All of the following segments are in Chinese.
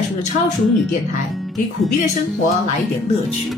这里是熟的超熟女电台，给苦逼的生活来一点乐趣。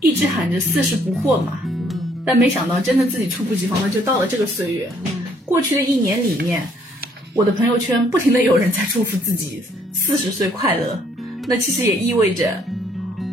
一直喊着四十不惑嘛，但没想到真的自己猝不及防的就到了这个岁月。过去的一年里面，我的朋友圈不停的有人在祝福自己四十岁快乐，那其实也意味着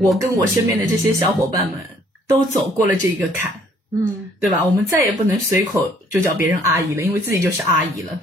我跟我身边的这些小伙伴们都走过了这个坎。嗯，对吧？我们再也不能随口就叫别人阿姨了，因为自己就是阿姨了。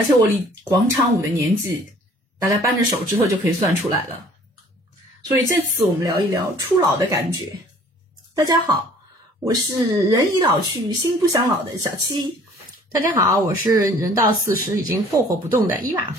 而且我离广场舞的年纪，大概扳着手指头就可以算出来了。所以这次我们聊一聊初老的感觉。大家好，我是人已老去心不想老的小七。大家好，我是人到四十已经霍霍不动的伊娃。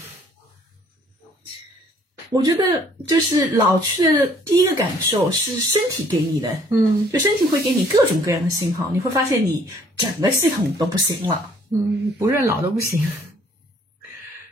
我觉得就是老去的第一个感受是身体给你的，嗯就身体会给你各种各样的信号，你会发现你整个系统都不行了。嗯，不认老都不行。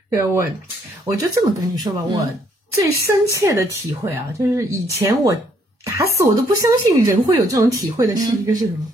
对我，我就这么跟你说吧，我最深切的体会啊，就是以前我打死我都不相信人会有这种体会的是一个是什么？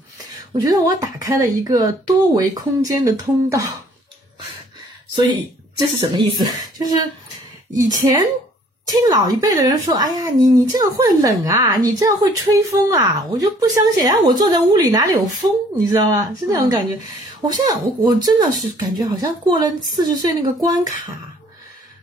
我觉得我打开了一个多维空间的通道，所以这是什么意思？就是以前。听老一辈的人说：“哎呀，你你这样会冷啊，你这样会吹风啊！”我就不相信。哎，我坐在屋里哪里有风？你知道吗？是那种感觉。我现在我我真的是感觉好像过了四十岁那个关卡，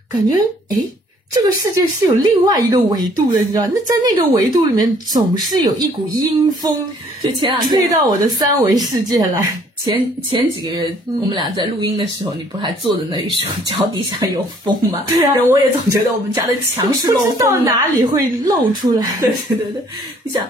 感觉哎，这个世界是有另外一个维度的，你知道？那在那个维度里面，总是有一股阴风，就前两吹到我的三维世界来。前前几个月，我们俩在录音的时候，你不还坐在那里说脚底下有风吗？对啊，然后我也总觉得我们家的墙是漏风不知道哪里会露出来。对对对对，你想，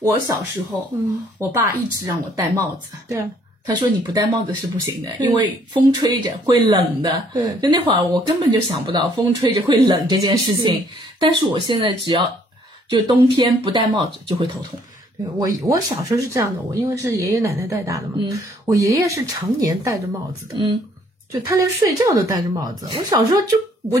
我小时候，嗯，我爸一直让我戴帽子，对啊，他说你不戴帽子是不行的，因为风吹着会冷的。对，就那会儿我根本就想不到风吹着会冷这件事情，但是我现在只要就冬天不戴帽子就会头痛。对我，我小时候是这样的，我因为是爷爷奶奶带大的嘛，嗯，我爷爷是常年戴着帽子的，嗯，就他连睡觉都戴着帽子。我小时候就我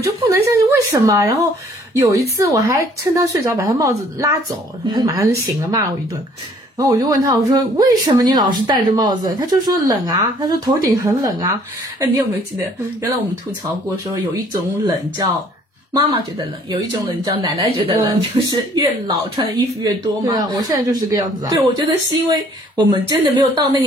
就不能相信为什么，然后有一次我还趁他睡着把他帽子拉走，他马上就醒了，骂我一顿。然后我就问他，我说为什么你老是戴着帽子？他就说冷啊，他说头顶很冷啊。哎，你有没有记得原来我们吐槽过说有一种冷叫。妈妈觉得冷，有一种冷叫奶奶觉得冷，就是越老穿的衣服越多嘛。对啊，我现在就是这个样子啊。对，我觉得是因为我们真的没有到那个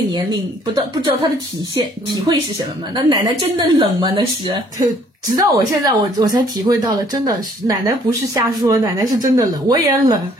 年龄，不到不知道它的体现体会是什么嘛。那奶奶真的冷吗？那是。对，直到我现在，我我才体会到了，真的是奶奶不是瞎说，奶奶是真的冷，我也冷。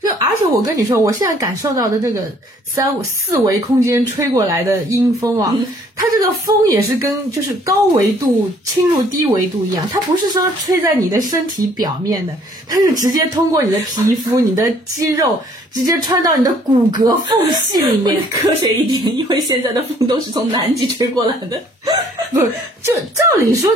就而且我跟你说，我现在感受到的这个三四维空间吹过来的阴风啊，它这个风也是跟就是高维度侵入低维度一样，它不是说吹在你的身体表面的，它是直接通过你的皮肤、你的肌肉，直接穿到你的骨骼缝隙里面。科学一点，因为现在的风都是从南极吹过来的。不，就照理说，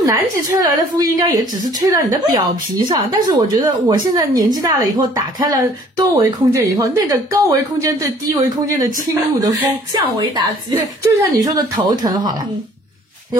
南极吹来的风应该也只是吹到你的表皮上，但是我觉得我现在年纪大了以后，打开了多维空间以后，那个高维空间对低维空间的侵入的风 降维打击。对，就像你说的头疼好了。嗯，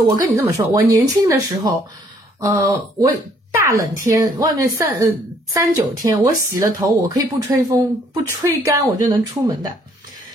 我跟你这么说，我年轻的时候，呃，我大冷天，外面散呃三九天，我洗了头，我可以不吹风，不吹干，我就能出门的。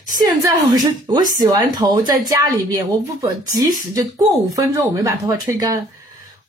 现在我是 我洗完头在家里面，我不不即使就过五分钟我没把头发吹干，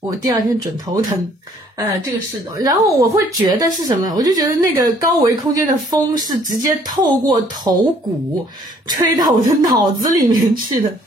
我第二天准头疼。呃，这个是的。然后我会觉得是什么？我就觉得那个高维空间的风是直接透过头骨吹到我的脑子里面去的。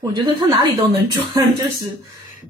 我觉得它哪里都能转，就是。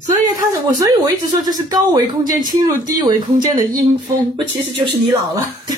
所以他是我，所以我一直说这是高维空间侵入低维空间的阴风，不，其实就是你老了，对，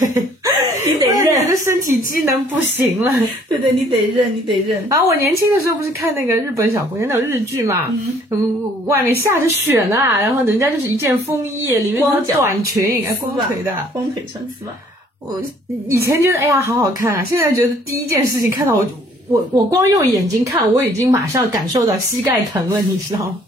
你得认，你的身体机能不行了，对对，你得认，你得认。然后我年轻的时候不是看那个日本小姑娘那种日剧嘛，嗯，外面下着雪呢，然后人家就是一件风衣，里面一条短裙，光腿的，光腿穿丝袜。我以前觉得哎呀好好看啊，现在觉得第一件事情看到我，我我光用眼睛看，我已经马上感受到膝盖疼了，你知道吗？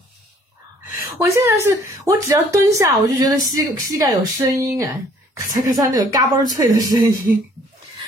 我现在是我只要蹲下，我就觉得膝膝盖有声音哎，咔嚓咔嚓那种嘎嘣脆的声音。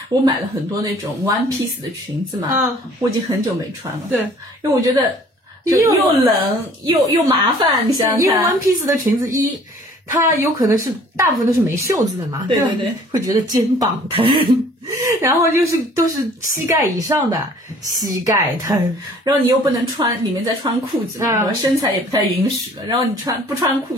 我买了很多那种 one piece 的裙子嘛，啊，我已经很久没穿了。对，因为我觉得又又冷又又麻烦，你想想因为 one piece 的裙子一它有可能是大部分都是没袖子的嘛，对对对会觉得肩膀疼，然后就是都是膝盖以上的膝盖疼，然后你又不能穿里面再穿裤子嘛，嗯身材也不太允许了。然后你穿不穿裤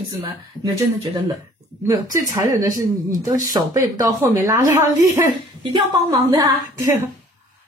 子嘛，你就真的觉得冷，没有最残忍的是你你的手背不到后面拉拉链，一定要帮忙的啊！对啊。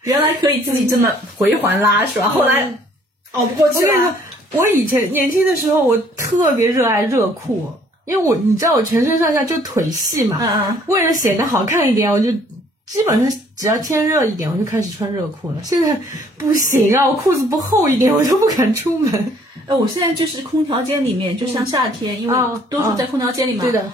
原来可以自己这么回环拉是吧？后来熬不过去了。，我以前年轻的时候，我特别热爱热裤，因为我你知道我全身上下就腿细嘛，嗯嗯，为了显得好看一点，我就基本上只要天热一点，我就开始穿热裤了。现在不行啊，我裤子不厚一点，我都不敢出门。哎，我现在就是空调间里面，就像夏天，因为啊多数在空调间里嘛，对的，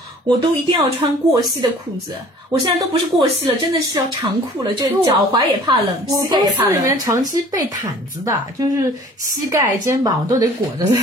我都一定要穿过膝的裤子。我现在都不是过膝了，真的是要长裤了，就我脚踝也怕冷，我膝盖也怕公司里面。长期备毯子的，就是膝盖、肩膀都得裹着的。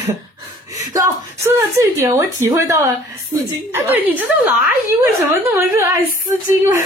对 哦，说到这一点，我体会到了丝巾哎，对，你知道老阿姨为什么那么热爱丝巾吗？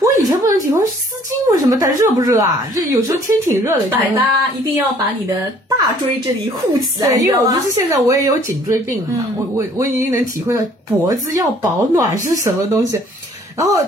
我以前不能体会丝巾为什么它热不热啊？就有时候天挺热的，百搭一定要把你的大椎这里护起来，对，因为我不是现在我也有颈椎病了嘛，我我我已经能体会到脖子要保暖是什么东西，然后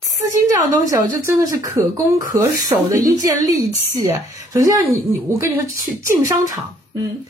丝巾这样的东西啊，我就真的是可攻可守的一件利器。首先你你我跟你说去进商场，嗯，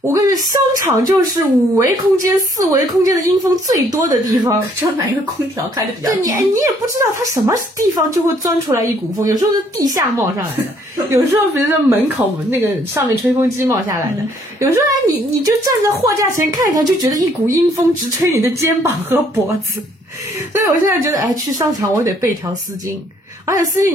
我跟你说商场就是五维空间、四维空间的阴风最多的地方。知道哪一个空调开的比较低？对你，你也不知道它什么地方就会钻出来一股风，有时候是地下冒上来的，有时候比如说门口那个上面吹风机冒下来的，有时候哎你你就站在货架前看一看，就觉得一股阴风直吹你的肩膀和脖子。所以我现在觉得，哎，去商场我得备条丝巾，而且丝巾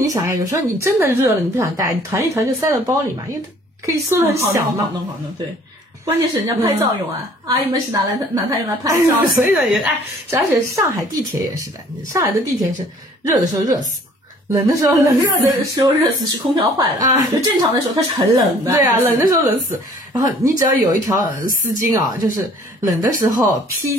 你想呀，有时候你真的热了，你不想带，你团一团就塞到包里嘛，因为它可以缩的很小嘛好嘛。弄好弄，对。关键是人家拍照用啊，阿姨们是拿来拿它用来拍照。所以呢也哎，而且上海地铁也是的，上海的地铁是热的时候热死，冷的时候冷死热的时候热死是空调坏了啊就正常的时候它是很冷的。对啊，冷的时候冷死。然后你只要有一条丝巾啊，就是冷的时候披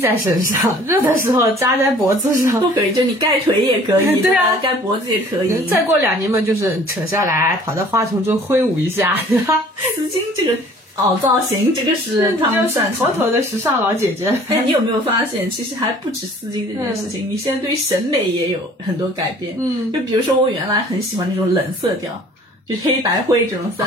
在身上，热的时候扎在脖子上。都可以，就你盖腿也可以，对啊盖脖子也可以。再过两年嘛，就是扯下来，跑到花丛中挥舞一下？丝巾这个哦造型，这个是他们就是擅长。妥妥的时尚老姐姐。哎，你有没有发现，其实还不止丝巾这件事情，你现在对于审美也有很多改变。嗯，就比如说我原来很喜欢那种冷色调，就黑白灰这种三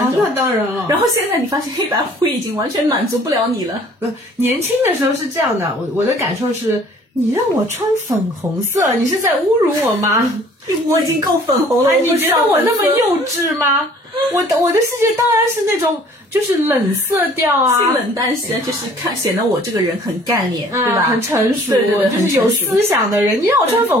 啊，那当然了。然后现在你发现黑白灰已经完全满足不了你了。不，年轻的时候是这样的，我我的感受是，你让我穿粉红色，你是在侮辱我吗？我已经够粉红了，你觉得我那么幼稚吗？我的我的世界当然是那种就是冷色调啊，性冷淡型，就是看显得我这个人很干练，对啊，吧？很成熟，对对对就是有思想的人。你让我穿粉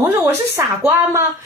红色，我是傻瓜吗？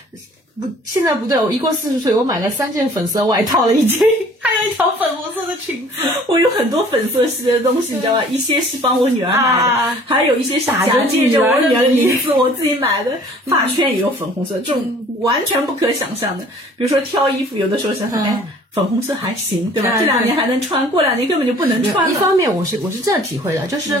不，现在不对，我一过四十岁，我买了三件粉色外套了，已经，还有一条粉红色的裙子。我有很多粉色系的东西，你知道吧？一些是帮我女儿买的，啊还有一些是打着假借着我女儿的名字我自己买的。发圈也有粉红色，这种完全不可想象的。比如说挑衣服，有的时候想想，哎，粉红色还行，对吧？嗯这两年还能穿，过两年根本就不能穿了。一方面，我是我是这样体会的，就是，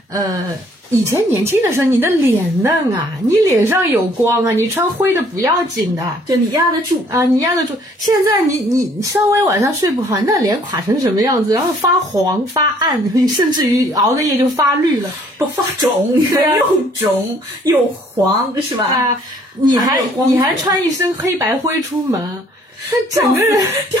呃，以前年轻的时候，你的脸嫩啊，你脸上有光啊，你穿灰的不要紧的。就你压得住，啊，你压得住。现在你你稍微晚上睡不好，那脸垮成什么样子，然后发黄发暗，甚至于熬个夜就发绿了不发肿，啊又肿又黄，是吧？啊！你还你还穿一身黑白灰出门，那 整个人 吊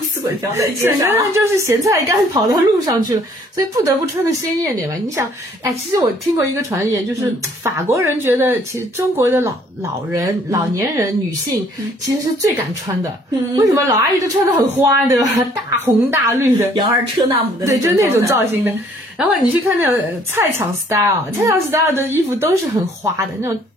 死鬼吊在街上整个。人就是咸菜干跑到路上去了，所以不得不穿的鲜艳点吧。你想，哎，其实我听过一个传言，就是法国人觉得，其实中国的老老人、老年人、女性其实是最敢穿的。为什么老阿姨都穿的很花，对吧？大红大绿的，杨二车纳姆的对，就是那种造型的。然后你去看那种呃菜场 style，菜场 style 的衣服都是很花的，那种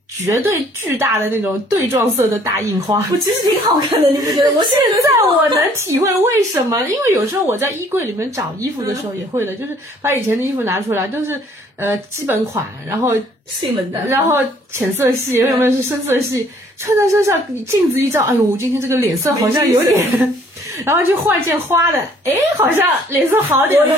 绝对巨大的那种对撞色的大印花。我其实挺好看的，你不觉得？我现现在我能体会为什么，因为有时候我在衣柜里面找衣服的时候也会的，就是把以前的衣服拿出来，都是呃基本款，然后性冷淡，然后浅色系，有没有是深色系，穿在身上镜子一照，哎呦，我今天这个脸色好像有点，然后就换件花的，哎，好像脸色好点都。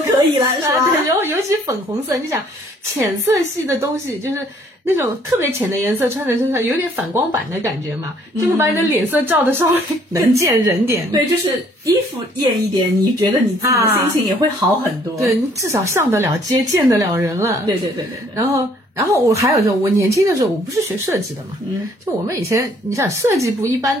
可以了，是吧？尤尤其粉红色，你想浅色系的东西，就是那种特别浅的颜色，穿在身上有点反光板的感觉嘛，就会把你的脸色照的稍微 能见人点。对，就是衣服艳一点，你觉得你自己的心情也会好很多。对，你至少上得了街，见得了人了。对对对对对。然后然后我还有就我年轻的时候，我不是学设计的嘛，嗯，就我们以前，你想设计部一般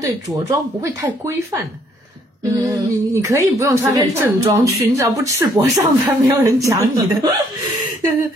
对着装不会太规范的，嗯，你你可以不用穿很正装去，你只要不赤膊上班，没有人讲你的。但是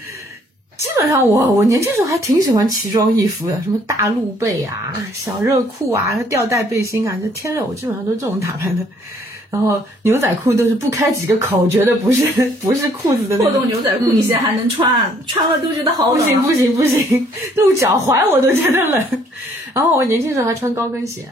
基本上我我年轻时候还挺喜欢奇装异服的，什么大露背啊、小热裤啊、吊带背心啊，这天热我基本上都是这种打扮的。然后牛仔裤都是不开几个口，觉得不是 不是裤子的那破洞牛仔裤你现在还能穿，穿了都觉得好。不行不行不行，露脚踝我都觉得冷。然后我年轻时候还穿高跟鞋，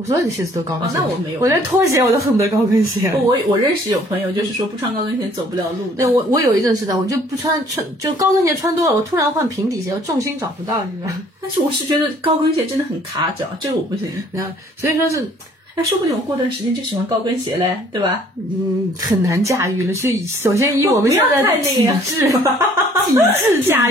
我所有的鞋子都高跟鞋。哦那我没有我连拖鞋我都恨不得高跟鞋。我我认识有朋友就是说不穿高跟鞋走不了路的。对我我有一阵是的，我就不穿穿就高跟鞋穿多了，我突然换平底鞋，我重心找不到，你知道吗？但是我是觉得高跟鞋真的很卡脚，这个我不行。然后所以说是哎，说不定我过段时间就喜欢高跟鞋嘞，对吧？嗯很难驾驭了。所以首先以我们要现在的体质 体质驾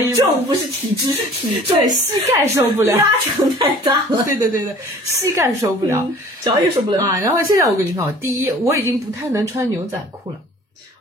驭重不是体质，是体重，对膝盖受不了。压强太大了，对对对对，膝盖受不了。脚也受不了。啊，然后现在我跟你说，第一，我已经不太能穿牛仔裤了，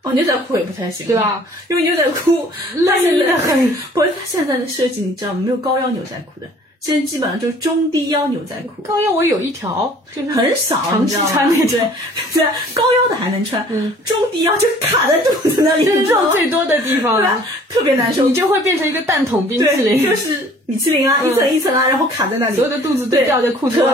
哦，牛仔裤也不太行，对？吧？因为牛仔裤它勒得现在很，不是它现在的设计，你知道吗？没有高腰牛仔裤的，现在基本上就是中低腰牛仔裤。高腰我有一条，就是很少，长期穿那种对，对，高腰的还能穿，嗯中低腰就卡在肚子那里，就是肉最多的地方对吧了，？特别难受你。就会变成一个蛋筒冰淇对，淋，就是米其林啊，一层一层啊，然后卡在那里，所有的肚子都对掉在裤子外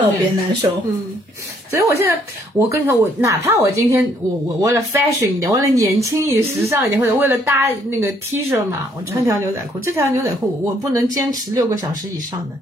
特别。难受。嗯，所以我现在，我跟你说，我哪怕我今天我我为了 fashion 一点，为了年轻一点、时尚一点，或者为了搭那个 T 恤嘛，我穿条牛仔裤，这条牛仔裤我不能坚持六个小时以上的。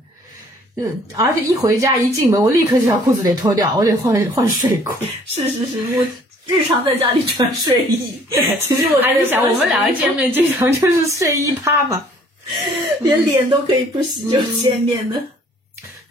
嗯，而且一回家一进门，我立刻这条裤子得脱掉，我得换换睡裤。是是是，我日常在家里穿睡衣，其实我还在想，我们两个见面经常就是睡衣趴嘛。连脸都可以不洗就见面的。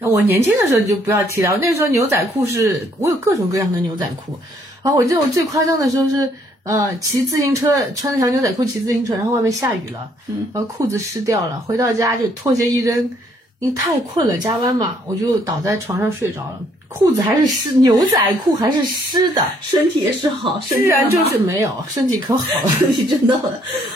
我年轻的时候你就不要提了，那时候牛仔裤是我有各种各样的牛仔裤，然后我记得我最夸张的时候是，呃，骑自行车穿了条牛仔裤骑自行车，然后外面下雨了，嗯，然后裤子湿掉了，回到家就拖鞋一扔，因为太困了，加班嘛，我就倒在床上睡着了，裤子还是湿，牛仔裤还是湿的，身体也是好，居然就是没有，身体可好了。身体真的很。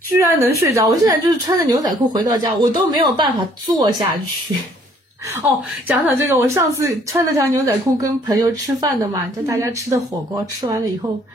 居然能睡着。我现在就是穿着牛仔裤回到家，我都没有办法坐下去。哦，讲讲这个，我上次穿了条牛仔裤跟朋友吃饭的嘛，就大家吃的火锅，吃完了以后，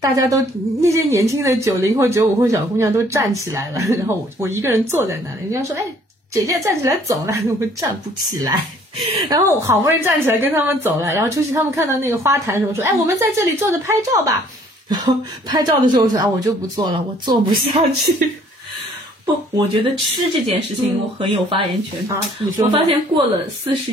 大家都那些年轻的九零后、九五后小姑娘都站起来了，然后我我一个人坐在那里，人家说，哎，姐姐站起来走了，我站不起来。然后好不容易站起来跟他们走了，然后出去他们看到那个花坛什么说，哎，我们在这里坐着拍照吧。然后拍照的时候我说啊，我就不做了，我做不下去 不，我觉得吃这件事情我很有发言权。啊。你说我发现过了四十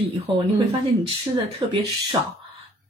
以后，你会发现你吃的特别少。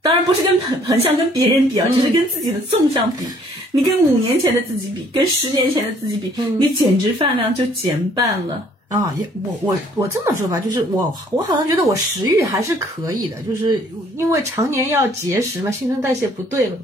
当然不是跟横横向跟别人比啊，只是跟自己的纵向比。你跟五年前的自己比，跟十年前的自己比，你简直饭量就减半了。啊，也我我我这么说吧，就是我我好像觉得我食欲还是可以的，就是因为常年要节食嘛，新陈代谢不对了，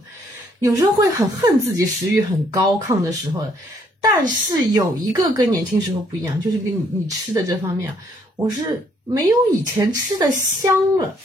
有时候会很恨自己食欲很高亢的时候。但是有一个跟年轻时候不一样，就是跟你你吃的这方面啊，我是没有以前吃的香了。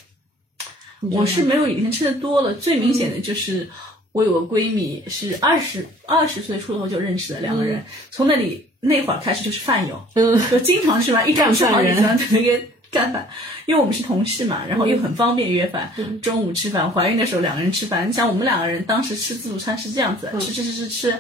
我是没有以前吃的多了，最明显的就是我有个闺蜜是二十二十岁出头就认识的两个人，从那里那会儿开始就是饭友，嗯。就经常吃 饭，一周吃好几干饭次那个干饭，因为我们是同事嘛，然后又很方便约饭，中午吃饭，怀孕的时候两个人吃饭，你想我们两个人当时吃自助餐是这样子，吃吃吃吃吃，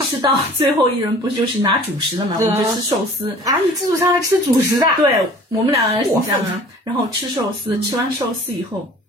吃到最后一轮不就是拿主食的嘛，我们就吃寿司，啊，你自助餐还吃主食的？对我们两个人是过这样啊，然后吃寿司，吃完寿司以后，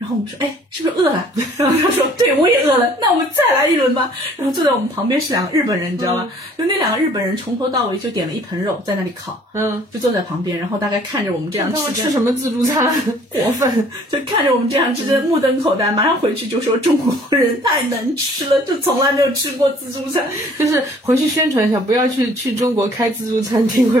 然后我们说，哎，是不是饿了？然后他说，对，我也饿了，那我们再来一轮吧。然后坐在我们旁边是两个日本人，你知道吗？就那两个日本人从头到尾就点了一盆肉在那里烤，嗯，就坐在旁边，然后大概看着我们这样吃，吃什么自助餐？过分。就看着我们这样吃着，目瞪口呆，马上回去就说中国人太能吃了，就从来没有吃过自助餐。就是回去宣传一下，不要去去中国开自助餐厅，会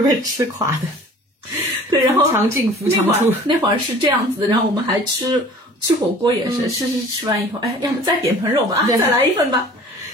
被吃垮的。对，然后强进扶强出那会儿是这样子，然后我们还吃吃火锅也是，吃吃吃完以后，哎，要么再点盆肉吧，啊，对再来一份吧。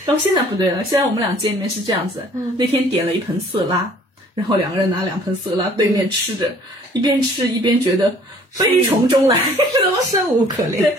然后现在不对了，现在我们俩见面是这样子，那天点了一盆色拉，然后两个人拿两盆色拉对面吃着，一边吃一边觉得悲从中来，知道吗？生无可恋。对，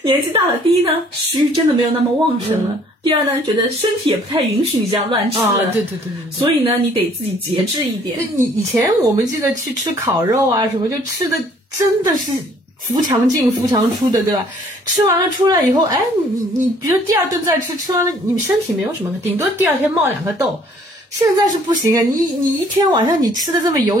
年纪大了，第一呢，食欲真的没有那么旺盛了。第二呢，觉得身体也不太允许你这样乱吃啊，了，对对对对对。所以呢，你得自己节制一点。你以前我们记得去吃烤肉啊什么，就吃的真的是扶墙进扶墙出的，对吧？吃完了出来以后，哎，你你比如第二顿再吃，吃完了你身体没有什么，顶多第二天冒两个痘。现在是不行啊！你你一天晚上你吃的这么油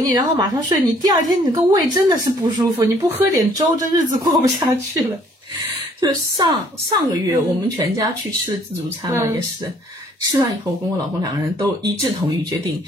腻，然后马上睡，你第二天你个胃真的是不舒服，你不喝点粥，这日子过不下去了。就上上个月我们全家去吃的自助餐嘛，嗯也是吃完以后，我跟我老公两个人都一致同意决定，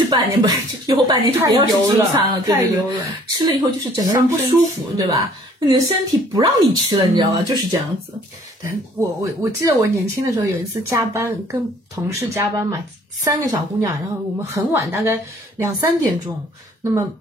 这半年不以后半年就不要吃自助餐了，对对对太油了，吃了以后就是整个人不舒服，对吧？你的身体不让你吃了，你知道吗？就是这样子。但我我我记得我年轻的时候有一次加班，跟同事加班嘛，三个小姑娘，然后我们很晚，大概两三点钟，那么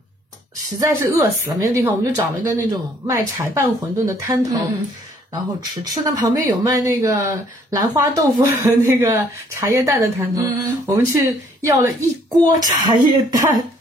实在是饿死了，没有地方，我们就找了一个那种卖柴拌馄饨的摊头。然后吃吃，那旁边有卖那个兰花豆腐和那个茶叶蛋的摊头，我们去要了一锅茶叶蛋，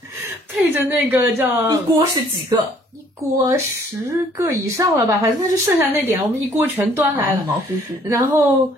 配着那个叫一锅是几个？一锅十个以上了吧，反正它就剩下那点，我们一锅全端来了。毛乎乎。然后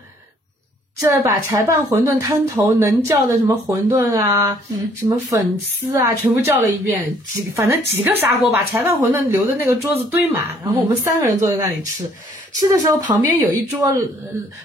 这把柴拌馄饨摊头能叫的什么馄饨啊，嗯什么粉丝啊，全部叫了一遍，几反正几个砂锅把柴拌馄饨留的那个桌子堆满，然后我们三个人坐在那里吃。吃的时候旁边有一桌呃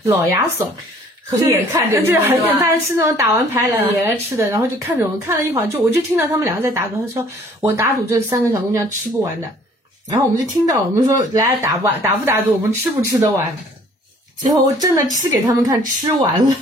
老牙嫂。很眼看着就是，很对吧眼看是那种打完牌来来吃的，然后就看着我们看了一会儿，就我就听到他们两个在打赌，他说我打赌这三个小姑娘吃不完的，然后我们就听到我们说来打不打不打赌，我们吃不吃得完，结果我真的吃给他们看，吃完了，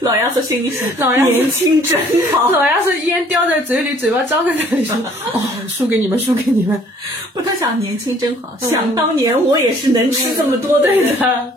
老鸭子心里想：老鸭年轻真好。老鸭子烟叼在嘴里，嘴巴张在那里说 哦，输给你们，输给你们，不，他想年轻真好。想当年我也是能吃这么多的人。的。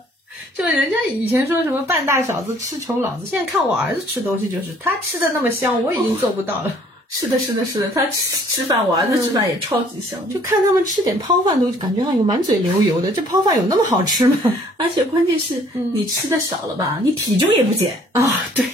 就人家以前说什么半大小子吃穷老子，现在看我儿子吃东西，就是他吃的那么香，我已经做不到了。是的，是的，是的，他吃吃饭，我儿子吃饭也超级香。就看他们吃点泡饭，都感觉哎呦满嘴流油的。这泡饭有那么好吃吗？而且关键是你吃的少了吧，你体重也不减。啊，对。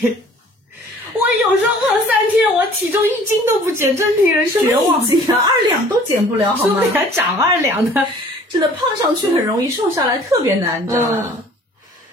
我有时候饿三天，我体重一斤都不减，真令人绝望。一斤啊，二两都减不了，好吗说不？定还长二两呢。真的胖上去很容易，瘦下来特别难，你知道吗？嗯，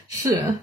是，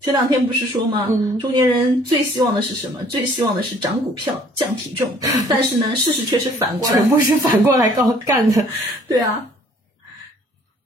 前两天不是说吗？嗯中年人最希望的是什么？最希望的是涨股票、降体重，但是呢，事实却是反过来全。部是反过来高干的。对啊，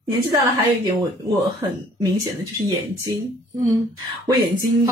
年纪大了，还有一点我我很明显的就是眼睛，嗯，我眼睛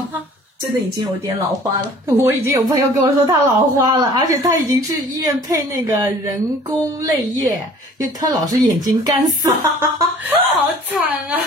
真的已经有点老花了。我已经有朋友跟我说他老花了，而且他已经去医院配那个人工泪液，因为他老是眼睛干涩，好惨啊！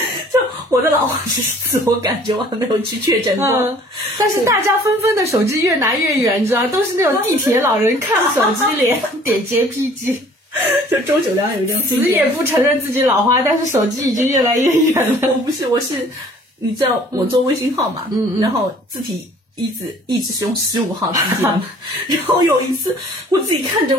就我的老花是自我感觉，我还没有去确诊过。嗯，但是大家纷纷的手机越拿越远，你知道，都是那种地铁老人看手机脸点洁癖机，就周九良有一张死也不承认自己老花，但是手机已经越来越远了。我不是，我是你知道我做微信号嘛，嗯然后字体一直一直是用十五号字体的，然后有一次我自己看着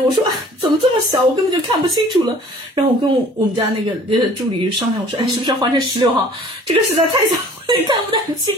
我说啊，怎么这么小，我根本就看不清楚了。然后我跟我我们家那个呃助理商量，我说哎，是不是要换成十六号？这个实在太小，我也看不太清。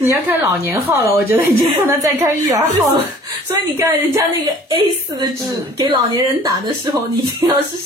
你要开老年号了，我觉得已经不能再开育儿号了。所以你看人家那个 A 四的纸给老年人打的时候，你一定要是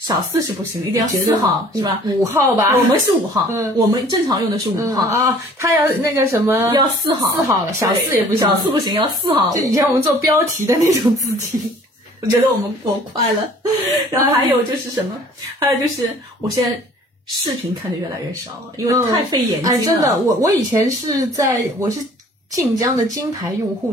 小四是不行的，一定要四号是吧？五号吧，我们是五号，嗯我们正常用的是五嗯号，啊，他要那个什么要四号，四号了，小四也不行，小四不行，要四号就。以前我们做标题的那种字体。我觉得我们过快了。然后还有就是什么？还有就是我现在视频看的越来越少了，因为太费眼睛了。哎，真的，我我以前是在我是晋江的金牌用户，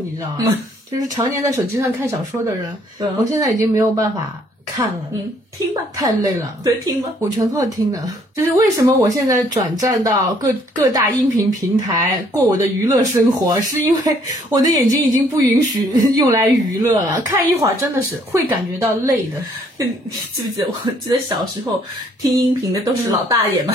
你知道吗？就是常年在手机上看小说的人，嗯我现在已经没有办法看了，嗯，听吧，太累了。对，听吧。我全靠听的，就是为什么我现在转战到各各大音频平台过我的娱乐生活，是因为我的眼睛已经不允许用来娱乐了，看一会儿真的是会感觉到累的。你记不记得？我记得小时候听音频的都是老大爷嘛，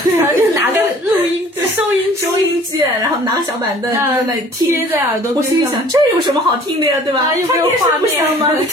然后就拿个录音机、收音机收音机，然后拿个小板凳在那里贴。在耳朵边。我心里想，这有什么好听的呀，对吧？啊，又没有画面不香吗？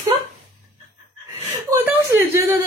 当时也觉得呢，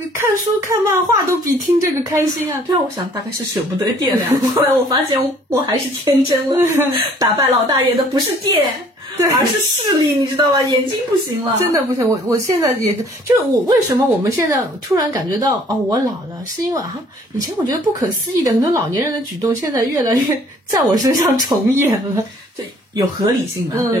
看书看漫画都比听这个开心啊。对啊，我想大概是舍不得电 呀。后来我发现我还是天真了，打败老大爷的不是电，对而是视力，你知道吧？眼睛不行了，真的不行，我我现在也就是我为什么我们现在突然感觉到哦，我老了，是因为啊，以前我觉得不可思议的很多老年人的举动，现在越来越在我身上重演了。就有合理性嘛，嗯对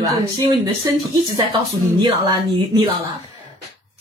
吧？对是因为你的身体一直在告诉你，你老了，你你老了。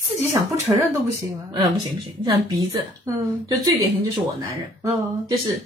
自己想不承认都不行了。嗯，不行不行，你像鼻子，嗯。就最典型就是我男人，嗯。就是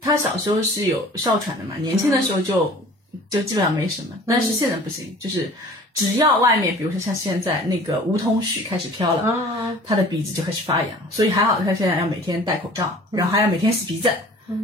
他小时候是有哮喘的嘛，年轻的时候就、就基本上没什么，但是现在不行，就是只要外面，比如说像现在那个梧桐絮开始飘了，啊，他的鼻子就开始发痒，所以还好他现在要每天戴口罩，然后还要每天洗鼻子，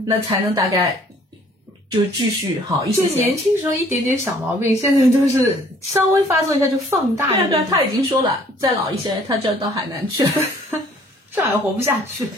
那才能大概就继续好一些些。年轻时候一点点小毛病，现在都是 稍微发作一下就放大对啊对啊，。他已经说了，再老一些他就要到海南去了。上海活不下去。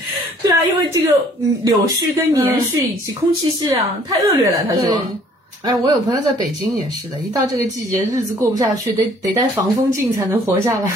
对啊，因为这个嗯柳絮跟棉絮以及空气质量太恶劣了，他说。对，哎，我有朋友在北京也是的，一到这个季节，日子过不下去，得得戴防风镜才能活下来。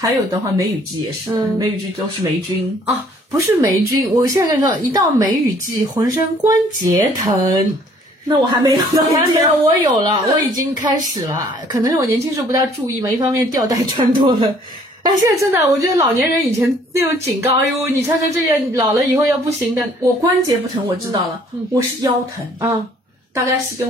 还有的话，梅雨季也是，梅雨季都是霉菌。啊，不是霉菌，我现在跟你说，一到梅雨季，浑身关节疼。那我还没有我还没有，我有了，我已经开始了。可能是我年轻时候不大注意嘛，一方面吊带穿多了。哎，现在真的，我觉得老年人以前那种警告，哎呦，你穿成这样，老了以后要不行的我关节不疼，我知道了，我是腰疼，啊大概是跟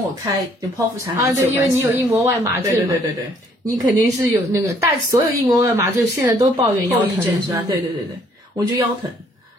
我开就剖腹产啊！对，因为你有硬膜外麻醉对，对对对对，你肯定是有那个大所有硬膜外麻醉，现在都抱怨腰后疼遗症是吧？对对对对，我就腰疼，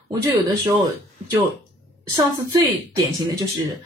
我就有的时候就上次最典型的就是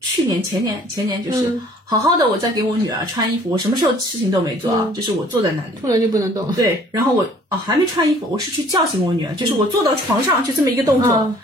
去年前年前年就是好好的我在给我女儿穿衣服，我什么时候事情都没做啊，就是我坐在那里。突然就不能动。对，然后我哦还没穿衣服，我是去叫醒我女儿，就是我坐到床上就这么一个动作，嗯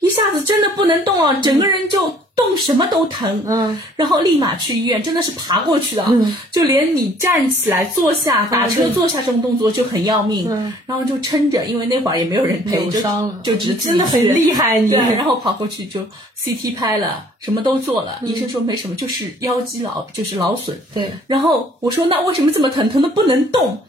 一下子真的不能动啊，整个人就动什么都疼，嗯，然后立马去医院，真的是爬过去的嗯，就连你站起来、坐下、打车、坐下这种动作就很要命，嗯然后就撑着，因为那会儿也没有人陪，就就只真的很厉害你。对，然后跑过去就 CT 拍了，什么都做了，嗯医生说没什么，就是腰肌劳，就是劳损。对然后我说那为什么这么疼？疼的不能动。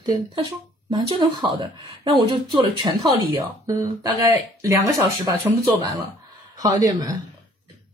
对，他说马上就能好的。然后我就做了全套理疗，嗯，大概两个小时吧，全部做完了。好一点没？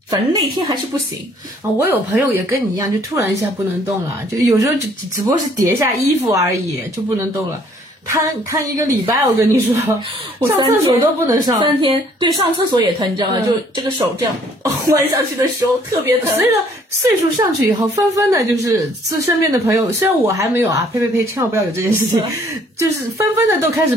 反正那天还是不行，啊，我有朋友也跟你一样，就突然一下不能动了，就有时候只只不过是叠一下衣服而已，就不能动了。瘫瘫一个礼拜，我跟你说，我上厕所都不能上。三天对上厕所也疼，你知道吗？嗯就这个手这样 弯下去的时候特别疼。所以说岁数上去以后，纷纷的就是是身边的朋友，虽然我还没有啊，呸呸呸，千万不要有这件事情，就是纷纷的都开始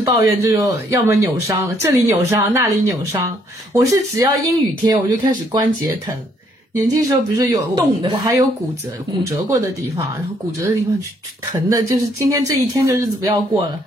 抱怨就说要么扭伤了，这里扭伤，那里扭伤。我是只要阴雨天我就开始关节疼。年轻时候，比如说有冻的我还有骨折、骨折过的地方，然后骨折的地方就就疼的，就是今天这一天的日子不要过了。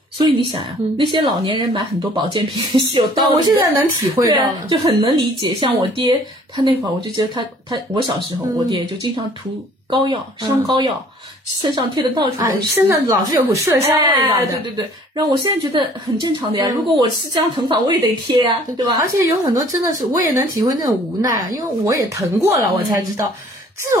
所以你想呀、那些老年人买很多保健品是有 道理的。我现在能体会了，，就很能理解。像我爹，他那会儿我就觉得他他我小时候，我爹就经常涂膏药、伤膏药，身上贴的到处都啊，是。身上老是有股麝香味道。对对对，然后我现在觉得很正常的呀。如果我是这样疼法，我也得贴呀，对吧？而且有很多真的是，我也能体会那种无奈，因为我也疼过了，我才知道、这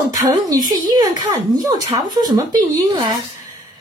种疼，你去医院看，你又查不出什么病因来。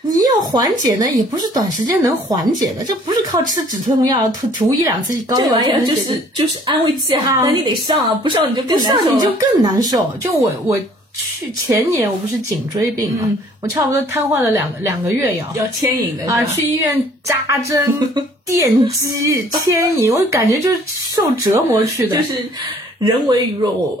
你要缓解呢，也不是短时间能缓解的，这不是靠吃止痛药涂涂一两次膏药这玩意儿能解决就是就是安慰剂啊，那你得上啊，不上你就更难受了。上你就更难受。就我我去前年我不是颈椎病嘛，我差不多瘫痪了两个两个月要要牵引的啊，去医院扎针、电击、牵引，我感觉就是受折磨去的。就是人为鱼肉，我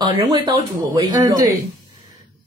啊人为刀俎，我为鱼肉。嗯，对，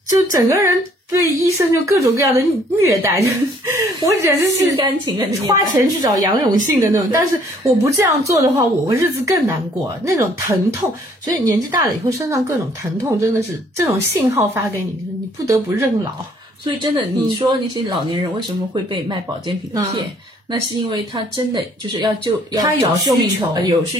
就整个人对医生就各种各样的虐待，我简直心是甘情愿花钱去找杨永信的那种。但是我不这样做的话，我日子更难过，那种疼痛。所以年纪大了以后，身上各种疼痛真的是这种信号发给你，就是你不得不认老。所以真的，你说那些老年人为什么会被卖保健品的骗？那是因为他真的就是要救，要他有找救命需求呃有需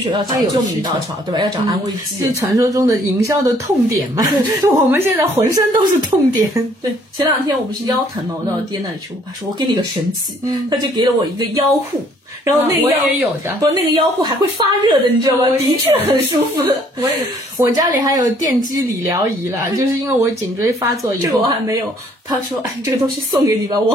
求要找有救命稻草，对吧？要找安慰剂。是传说中的营销的痛点嘛？我们现在浑身都是痛点。对，前两天我不是腰疼嘛，我到我爹那里去，我爸说我给你个神器，他就给了我一个腰护，然后那个我、也有的，不，那个腰部还会发热的，你知道吗？的确很舒服的。我也有，我家里还有电击理疗仪了，就是因为我颈椎发作以 这个我后，还没有。他说：“哎，这个东西送给你吧。”我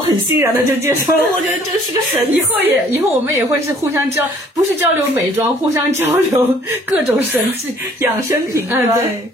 很欣然的就接受了。我觉得这是个神以后也以后我们也会是互相交，不是交流美妆，互相交流 各种神器。养生品，嗯对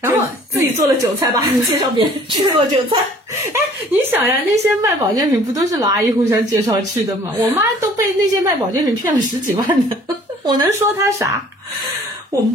然后自己做了韭菜吧，介绍别人 去做韭菜。哎你想呀，那些卖保健品不都是老阿姨互相介绍去的吗？我妈都被那些卖保健品骗了十几万的，我能说她啥？我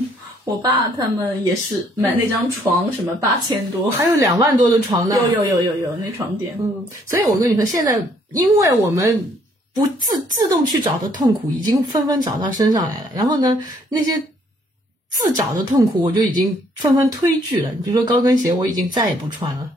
我爸他们也是买那张床，什么八千多，还有两万多的床呢。有有有有有那床垫。嗯，所以我跟你说，现在因为我们不自自动去找的痛苦，已经纷纷找到身上来了。然后呢，那些自找的痛苦，我就已经纷纷推拒了。你就说高跟鞋，我已经再也不穿了。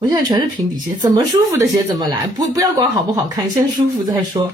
我现在全是平底鞋，怎么舒服的鞋怎么来，不不要管好不好看，先舒服再说。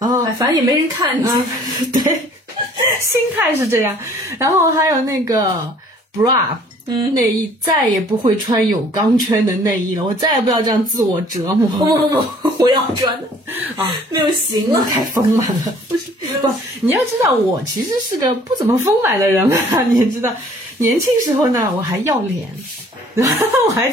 然后哎，反正也没人看你。啊，对，心态是这样。然后还有那个 bra，嗯内衣再也不会穿有钢圈的内衣了，我再也不要这样自我折磨不不不不，我要穿的啊，没有型了。太丰满了。不是不，你要知道，我其实是个不怎么丰满的人啊，你也知道，年轻时候呢，我还要脸，然后我还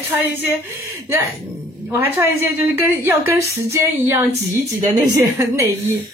穿一些，那我还穿一些就是跟要跟时间一样挤一挤的那些内衣。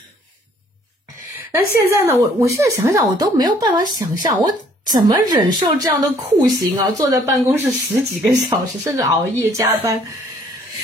但现在呢，我我现在想想，我都没有办法想象我怎么忍受这样的酷刑啊！坐在办公室十几个小时，甚至熬夜加班，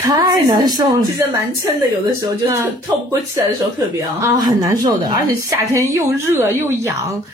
太难受了其实蛮撑的，有的时候就是透不过气来的时候特别啊。啊，很难受的。而且夏天又热又痒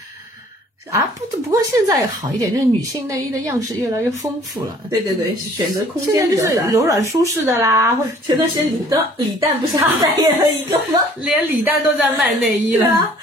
啊！不不过现在好一点，就是女性内衣的样式越来越丰富了。对对对，选择空现在就是。柔软舒适的啦，或者前段时间李诞李诞不是还代言了一个吗？连李诞都在卖内衣了，对啊，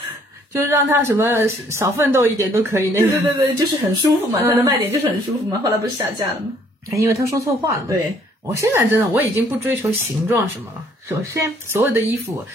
就是让他什么少奋斗一点都可以那个。对对对对，就是很舒服嘛，嗯它的卖点就是很舒服嘛。后来不是下架了吗？因为他说错话了嘛。对，我现在真的我已经不追求形状什么了。首先，所有的衣服、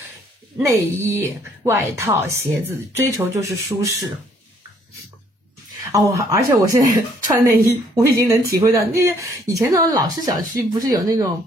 内衣、外套、鞋子，追求就是舒适。啊，我而且我现在穿内衣，我已经能体会到那些以前那种老式小区不是有那种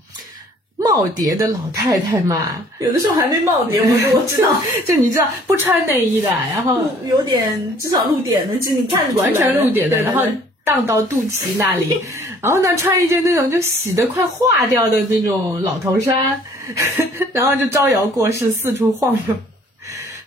耄耋的老太太嘛？有的时候还没耄耋，我我知道，就你知道不穿内衣的，然后有点至少露点的，就你看出来完全露点的，然后荡到肚脐那里，然后呢穿一件那种就洗得快化掉的那种老头衫，然后就招摇过市，四处晃悠。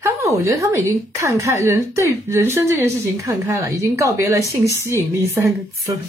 他们，我觉得他们已经看开人对人生这件事情看开了，已经告别了性吸引力三个字了。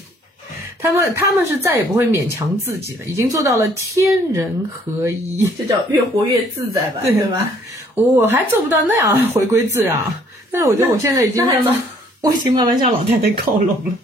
他们他们是再也不会勉强自己了，已经做到了天人合一。这叫越活越自在吧，对吧？我我还做不到那样回归自然啊，但是我觉得我现在已经 慢慢，我已经慢慢向老太太靠拢了。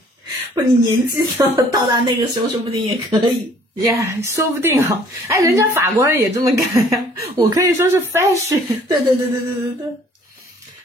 不，你年纪到到达那个时候，说不定也可以。呀说不定啊，哎，人家法国人也这么干呀，我可以说是 fashion。对对对对对对对，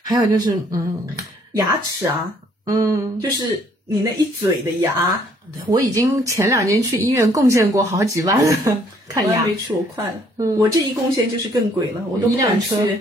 还有就是，嗯牙齿啊，嗯，就是你那一嘴的牙，我已经前两年去医院贡献过好几万了，看牙。没去，我快了。我这一贡献就是更贵了，我都不敢一辆车。去。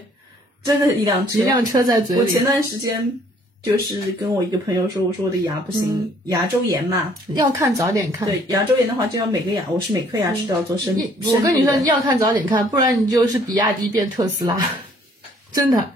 真的，一辆车，一辆车在嘴里，我前段时间就是跟我一个朋友说，我说我的牙不行，牙周炎嘛。要看早点看。对，牙周炎的话就要每个牙，我是每颗牙齿都要做深。你我跟你说，你要看早点看，不然你就是比亚迪变特斯拉，真的。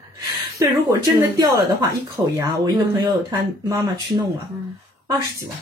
对，如果真的掉了的话，一口牙，我一个朋友他妈妈去弄了，二十几万，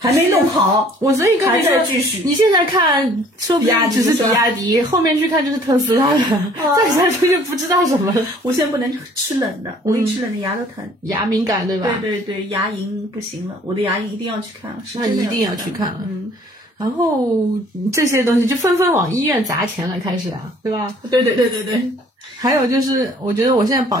还没弄好。我所以跟还你说，在继续你现在看，说不比亚迪定只是比亚迪，后面去看就是特斯拉了，再下去就不知道什么了。我现在不能吃冷的，我一吃冷的牙都疼。牙敏感对吧？对对对，牙龈不行了，我的牙龈一定要去看，是那一定要要去看了嗯，然后这些东西就纷纷往医院砸钱了，开始啊，对吧？对对对对对。还有就是，我觉得我现在保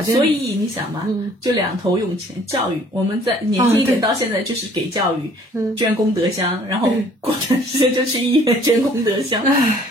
健，所以你想嘛，就两头用钱，教育我们在年轻一点到现在就是给教育，捐功德箱，然后过段时间就去医院捐功德箱。唉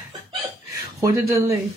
活着真累。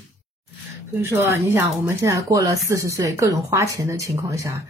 所以说，你想，我们现在过了四十岁，各种花钱的情况下，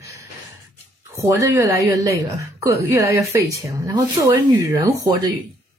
活着越来越累了，各越来越费钱了。然后作为女人活着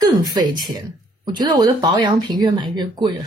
更费钱。我觉得我的保养品越买越贵了。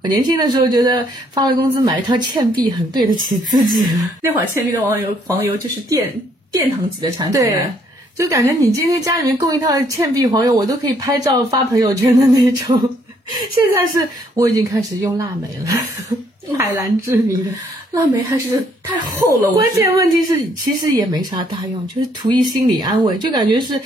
我年轻的时候觉得发了工资买一套倩碧很对得起自己了，那会儿倩碧的黄油黄油就是殿殿堂级的产品对，，就感觉你今天家里面供一套倩碧黄油，我都可以拍照发朋友圈的那种。现在是我已经开始用腊梅了，海蓝之谜的。腊梅还是太厚了，关键问题是其实也没啥大用，就是图一心理安慰，就感觉是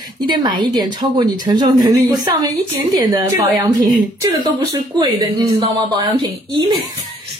你得买一点超过你承受能力上面一点点的保养品。这个都不是贵的，你知道吗？保养品医美，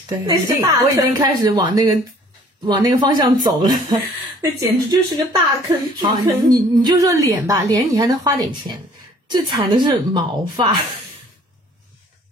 对，那是大坑我已经开始往那个往那个方向走了。那简直就是个大坑巨。你你就说脸吧，脸你还能花点钱，最惨的是毛发，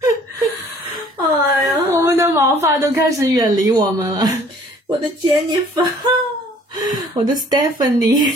哎呀，我们的毛发都开始远离我们了。我的 Jennifer，我的 Stephanie，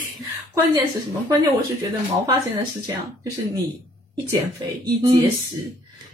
关键是什么？关键我是觉得毛发现在是这样，就是你一减肥一节食，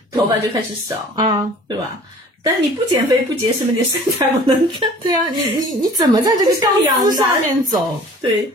头发就开始少，啊，对吧？但是你不减肥不节食嘛，你的身材不能看。对啊，你你你怎么在这个钢 两难丝上面走？对，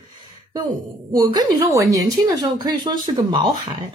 那我我跟你说，我年轻的时候可以说是个毛孩。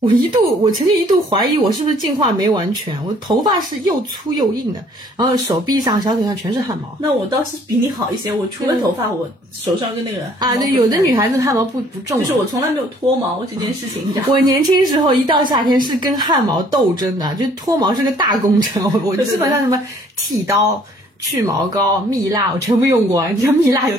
我一度，我曾经一度怀疑我是不是进化没完全。我头发是又粗又硬的，然后手臂上、小腿上全是汗毛那我倒是比你好一些。我除了头发，我手上跟那个啊。毛对，有的女孩子汗毛不不重啊，就是我从来没有脱毛这件事情？我年轻时候一到夏天是跟汗毛斗争的，就脱毛是个大工程。我我基本上什么剃刀、去毛膏、蜜蜡，我全部用过。你知道蜜蜡有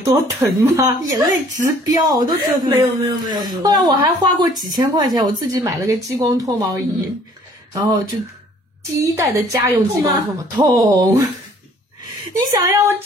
多疼吗？眼泪直飙，我都觉得。没有没有没有没有。后来我还花过几千块钱，我自己买了个激光脱毛仪，嗯然后就第一代的家用激光脱毛痛。你想要我又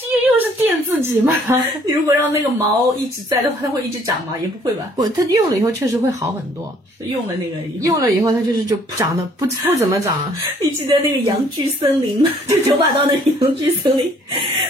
是电自己吗？你如果让那个毛一直在的话，它会一直长吗？也不会吧。不它用了以后确实会好很多，用了那个用了以后它就是就长得不不怎么长。你记得那个羊具森林吗？就九把刀那个羊具森林，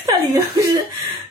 它里面不是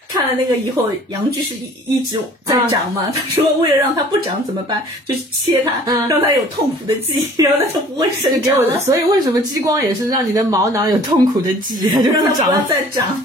看了那个以后，阳具是一一直在长嘛？他说为了让它不长怎么办？就是切它，嗯让它有痛苦的记忆，然后它就不会就给我的，生长了，所以为什么激光也是让你的毛囊有痛苦的记忆，它就让它长了。再长。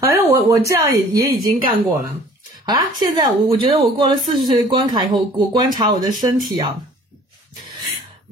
反正我我这样也也已经干过了。好啦，现在我我觉得我过了四十岁的关卡以后，我观察我的身体啊，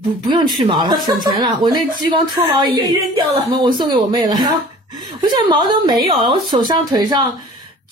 不不用去毛了，省钱了。我那激光脱毛仪 被扔掉了。我我送给我妹了，我现在毛都没有了，我手上腿上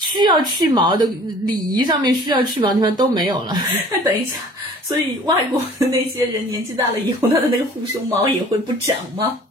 需要去毛的礼仪上面需要去毛的地方都没有了。那 等一下，所以外国的那些人年纪大了以后，他的那个护胸毛也会不长吗？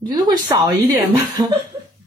我觉得会少一点吧，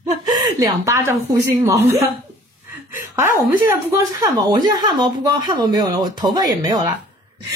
两巴掌护心毛吧。好像我们现在不光是汗毛，我现在汗毛不光汗毛没有了，我头发也没有了。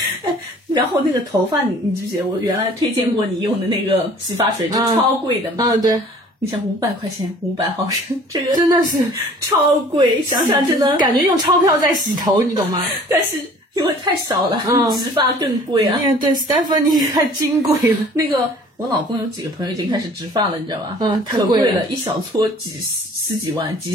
然后那个头发，你你记不记得我原来推荐过你用的那个洗发水，就嗯超贵的嘛？嗯，对，你想五百块钱五百毫升，这个真的是 超贵，想想真的。感觉用钞票在洗头，你懂吗？但是因为太少了，嗯植发更贵啊。哎，对，Stephanie 太金贵了。那个我老公有几个朋友已经开始植发了，你知道吧？嗯太贵了可贵了，一小撮几十几万、几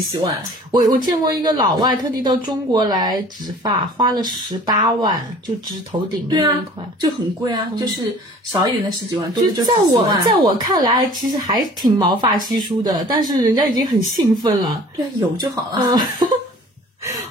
十万。我我见过一个老外特地到中国来植发，花了十八万就植头顶的对啊那一块。，就很贵啊，就是少一点的十几万，多就的就在我。在我看来，其实还挺毛发稀疏的，但是人家已经很兴奋了。对啊，有就好了。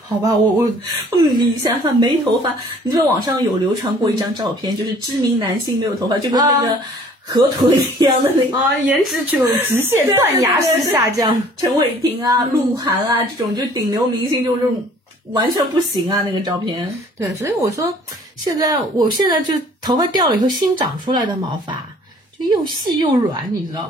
好吧，我我嗯，你想想看，没头发，你知道网上有流传过一张照片，就是知名男性没有头发，就跟那个河豚一样的那个 啊，颜值就直线断崖式下降。陈伟霆啊、鹿晗啊这种，就顶流明星，就这种完全不行啊，那个照片。对，所以我说，现在我现在就头发掉了以后新长出来的毛发，就又细又软，你知道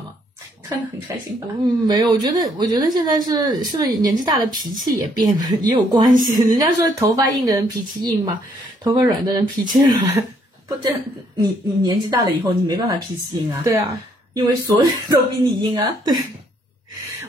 吗？看得很开心吧？嗯，没有，我觉得，我觉得现在是是不是年纪大了，脾气也变了，也有关系。人家说头发硬的人脾气硬嘛，头发软的人脾气软。不，这你你年纪大了以后，你没办法脾气硬啊，对啊，因为所有人都比你硬啊。对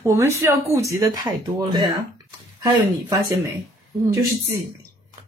我们需要顾及的太多了。对啊，还有你发现没？就是记忆。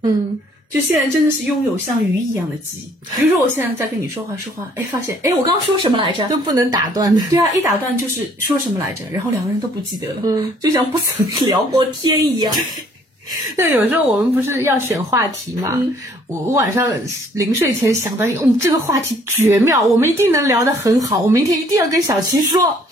嗯，就现在真的是拥有像鱼一样的记忆。比如说，我现在在跟你说话说话，哎，发现哎，我刚刚说什么来着？都不能打断的。对啊，一打断就是说什么来着，然后两个人都不记得了，嗯，就像不曾聊过天一样。对，有时候我们不是要选话题嘛？我我晚上临睡前想到一个，嗯，这个话题绝妙，我们一定能聊得很好，我明天一定要跟小齐说。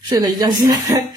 睡了一觉起来，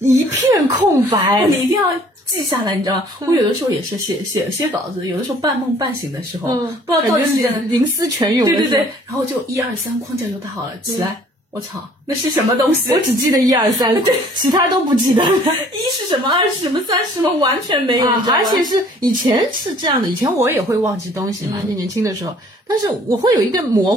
一片空白。你一定要记下来，你知道吗？我有的时候也是写写写稿子，有的时候半梦半醒的时候，嗯，不知道到底是在哪灵灵思泉涌。对对对，然后就一二三，框架就打好了，起来。我操，那是什么东西？我只记得一二三，对其他都不记得了。一是什么，二是什么，三是什么，完全没有。啊而且是以前是这样的，以前我也会忘记东西嘛，嗯就年轻的时候，但是我会有一个模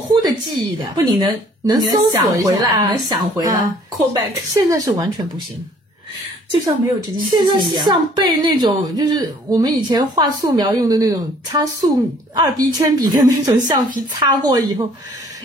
糊的记忆的。不，你能能搜索一下回来，啊能想回来啊，call back，现在是完全不行，就像没有这件事现在情一样。是像背那种，就是我们以前画素描用的那种擦素二 B 铅笔的那种橡皮，擦过以后，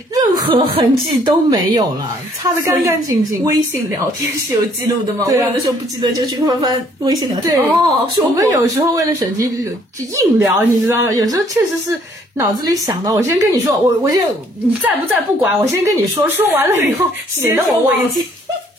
任何痕迹都没有了，擦得干干净净。微信聊天是有记录的吗？对啊我有的时候不记得，就去翻翻微信聊天。对，哦，我们有时候为了审题就就硬聊，你知道吗？有时候确实是脑子里想到，我先跟你说，我我就你在不在不管，我先跟你说，说完了以后，免得我忘记，记。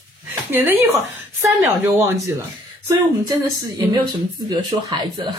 免得一会儿三秒就忘记了。所以我们真的是也没有什么资格说孩子了。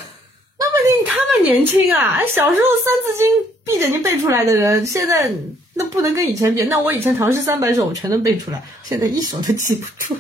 那问题他们年轻啊，哎，小时候《三字经》闭着眼睛背出来的人，现在那不能跟以前比。那我以前唐诗三百首我全能背出来，现在一首都记不住，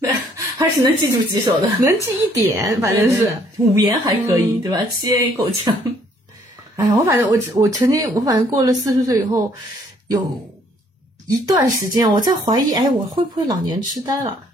对，还是能记住几首的。能记一点，反正是。五言还可以，对吧？七言也够呛。哎呀，我反正我只我曾经我反正过了四十岁以后，有一段时间我在怀疑，哎，我会不会老年痴呆了？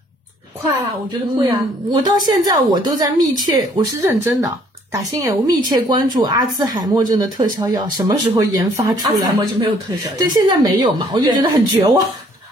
快啊，我觉得会啊。嗯我到现在我都在密切，我是认真的，打心眼，我密切关注阿兹海默症的特效药什么时候研发出来。阿兹海默就没有特效药。对，现在没有嘛，我就觉得很绝望。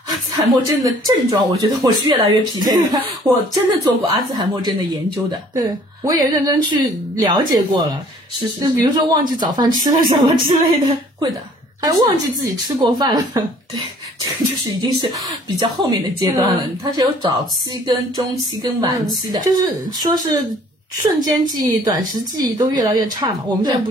阿兹海默症的症状，我觉得我是越来越匹配的。我真的做过阿兹海默症的研究的。对，我也认真去了解过了，是是就比如说忘记早饭吃了什么之类的，会的。还忘记自己吃过饭了。对，这个就是已经是比较后面的阶段了。它是有早期、跟中期、跟晚期的。就是说是瞬间记忆、短时记忆都越来越差嘛。我们现在不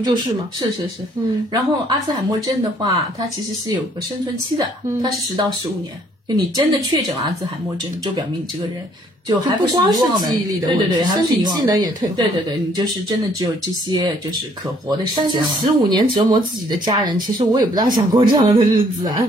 就是吗？是是是，嗯。然后阿兹海默症的话，它其实是有个生存期的，它是十到十五年。就你真的确诊了阿兹海默症，就表明你这个人就还是不光是记忆力的问题，对对对，身体机能也退化。对对对，你就是真的只有这些就是可活的时但是。十五年折磨自己的家人，其实我也不大想过这样的日子啊。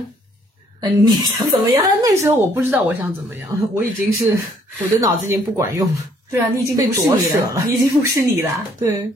嗯，你想怎么样？但 那时候我不知道我想怎么样，我已经是我的脑子已经不管用了。对啊，你已经被夺舍了你已经不是你了。对，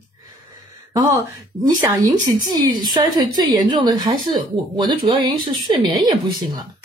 然后你想引起记忆衰退最严重的还是我，我的主要原因是睡眠也不行了。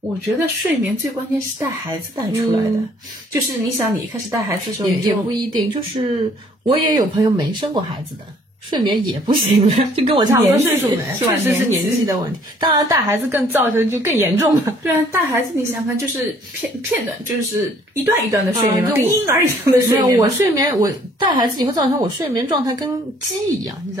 我觉得睡眠最关键是带孩子带出来的，就是你想你一开始带孩子的时候，也也不一定，就是我也有朋友没生过孩子的，睡眠也不行了，就跟我差不多岁数的，是吧确实是年纪的问题。当然，带孩子更造成就更严重了。对啊，带孩子你想想看，就是片片段，就是一段一段的睡眠跟婴儿一样的，睡眠嘛。我睡眠，我带孩子以后造成我睡眠状态跟鸡一样，你知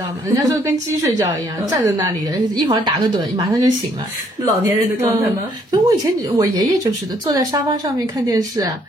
道吗？人家说跟鸡睡觉一样，站在那里的，一会儿打个盹，马上就醒了。老年人的状态吗？就我以前我爷爷就是的，坐在沙发上面看电视啊，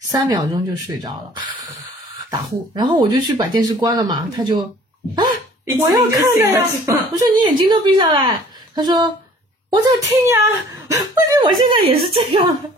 三秒钟就睡着了，打呼，然后我就去把电视关了嘛，他就啊我要看的呀？我说你眼睛都闭上来，他说我在听呀，关键我现在也是这样，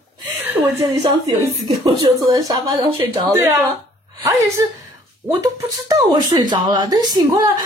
我记得你上次有一次跟我说坐在沙发上睡着了，对啊，而且是我都不知道我睡着了，但醒过来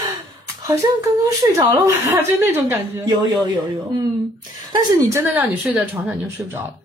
好像刚刚睡着了吧，就那种感觉。有有有有。嗯，但是你真的让你睡在床上，你就睡不着了。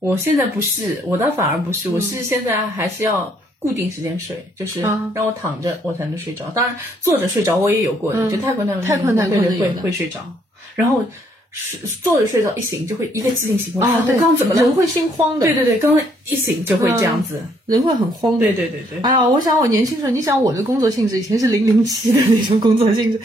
我现在不是，我倒反而不是，我是现在还是要固定时间睡，就是啊让我躺着我才能睡着。当然坐着睡着我也有过的，就太困太困太困太困的会会会睡着，然后睡坐着睡着一醒就会一个激灵醒过来，啊，我对，刚刚怎么了？人会心慌的，对对对，刚刚一醒就会这样子。人会很慌的。对对对对，哎呀，我想我年轻时候，你想我的工作性质以前是零零七的那种工作性质，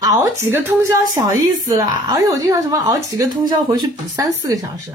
熬几个通宵小意思啦，而且我经常什么熬几个通宵回去补三四个小时，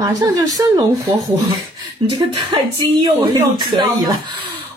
马上就生龙活虎。你这个太经用了，又可以了。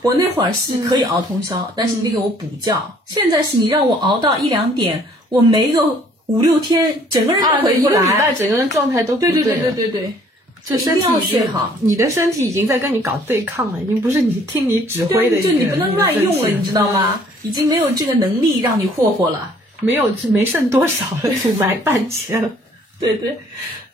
我那会儿是可以熬通宵，但是你得给我补觉。现在是你让我熬到一两点，我没个五六天，整个人啊，都回不来一个礼拜。整个人状态都不对对对了对对对，就身体已经睡好。你的身体已经在跟你搞对抗了，已经不是你听你指挥的就你不能乱用了，你知道？吗？已经没有这个能力让你霍霍了。没有没剩多少了，土埋半截了。对对，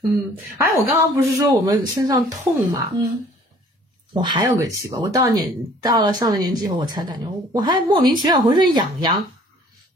嗯，还有我刚刚不是说我们身上痛嘛？嗯，我还有个奇怪，我到年到了上了年纪以后，我才感觉我我还莫名其妙浑身痒痒。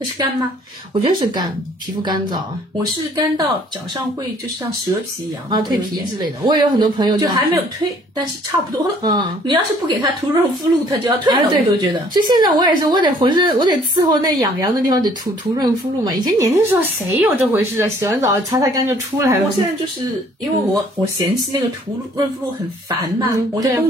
那是干吗？我觉得是干，皮肤干燥啊，我是干到脚上会就是像蛇皮一样啊，蜕皮之类的。我也有很多朋友就还没有蜕，但是差不多了。嗯。你要是不给它涂润肤露，它就要蜕了，我都觉得。就现在我也是，我得浑身，我得伺候那痒痒的地方，得涂涂润肤露嘛。以前年轻时候谁有这回事啊？洗完澡擦擦干就出来了。我现在就是因为我、我嫌弃那个涂润肤露很烦嘛，我就冬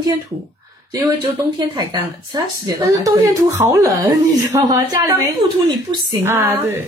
天涂，就因为只有冬天太干了，其他时间都但是冬天涂好冷，你知道吗？家里但没不涂你不行啊，对。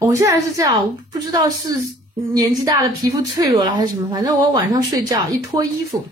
我现在是这样，不知道是年纪大了皮肤脆弱了还是什么，反正我晚上睡觉一脱衣服，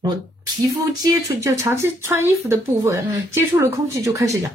我皮肤接触就长期穿衣服的部分、接触了空气就开始痒，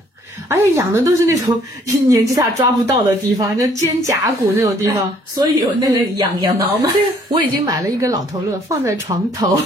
而且痒的都是那种 年纪大抓不到的地方，就肩胛骨那种地方。所以有那个痒痒挠嘛。我已经买了一个老头乐放在床头，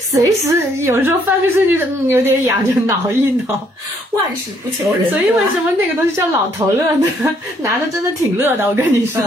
随时有时候翻个身就是嗯有点痒就挠一挠。万事不求人，所以为什么那个东西叫老头乐呢？拿的真的挺乐的，我跟你说。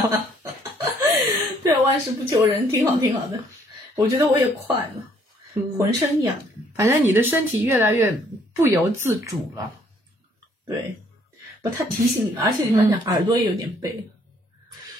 对啊，万事不求人，挺好挺好的。我觉得我也快了，嗯浑身痒。反正你的身体越来越不由自主了。对，不，他提醒你，而且你发现嗯耳朵也有点背。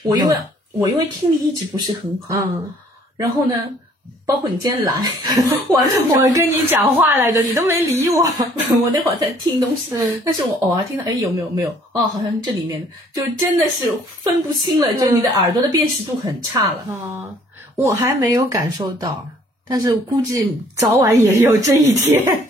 我因为我因为听力一直不是很好，嗯，然后呢，包括你今天来，我我跟你讲话来着，你都没理我。我那会儿在听东西，嗯但是我偶尔听到，哎，有没有没有？哦，好像这里面就真的是分不清了，就你的耳朵的辨识度很差了。啊，我还没有感受到，但是估计早晚也有这一天。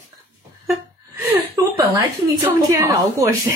我本来听力就不苍天好，饶过谁？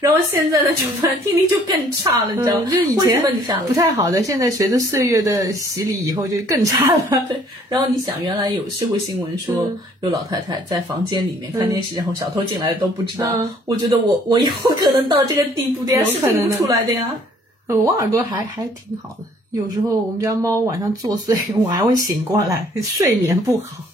然后现在呢，就突然听力就更差了，你知道吗？嗯，就是以前不太好的，现在随着岁月的洗礼以后就更差了。对，然后你想，原来有社会新闻说嗯有老太太在房间里面看电视，然后小偷进来都不知道。嗯我觉得我我有可能到这个地步的呀，是听不出来的呀。呃我耳朵还还挺好的，有时候我们家猫晚上作祟，我还会醒过来，睡眠不好。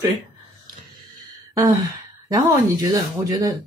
对，唉，然后你觉得？我觉得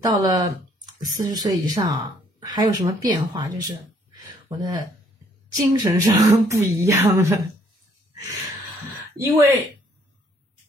到了四十岁以上啊，还有什么变化？就是我的精神上 不一样了。因为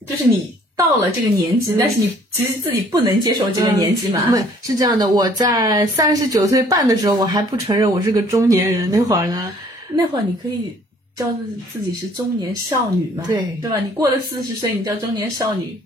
就是你到了这个年纪，但是你其实自己不能接受这个年纪嘛。不是这样的，我在三十九岁半的时候，我还不承认我是个中年人。那会儿呢，那会儿你可以叫自自己是中年少女嘛，对对吧？你过了四十岁，你叫中年少女，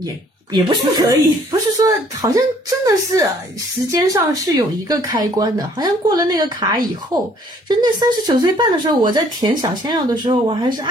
也也不是不可以。不是说好像真的是时间上是有一个开关的，好像过了那个卡以后，就那三十九岁半的时候，我在舔小鲜肉的时候，我还是啊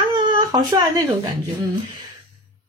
好帅那种感觉。嗯，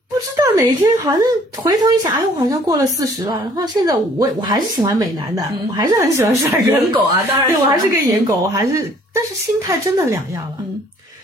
不知道哪一天，好像回头一想，哎，我好像过了四十了。然后现在我我还是喜欢美男的，我还是很喜欢帅哥。颜狗啊，当然对我还是个个颜狗，我还是，但是心态真的两样了。嗯，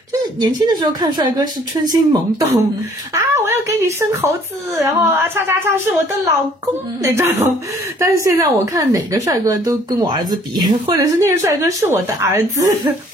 就是年轻的时候看帅哥是春心萌动、啊，我要给你生猴子，然后啊，叉叉叉是我的老公、那种。但是现在我看哪个帅哥都跟我儿子比，或者是那个帅哥是我的儿子。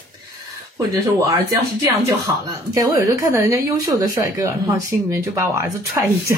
或者是我儿子要是这样就好了。对，我有时候看到人家优秀的帅哥，然后心里面就把我儿子踹一脚。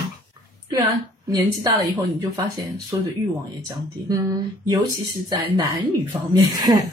对啊，年纪大了以后，你就发现所有的欲望也降低，嗯，尤其是在男女方面。对，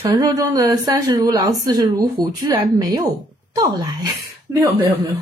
传说中的三十如狼，四十如虎，居然没有到来。没有没有没有，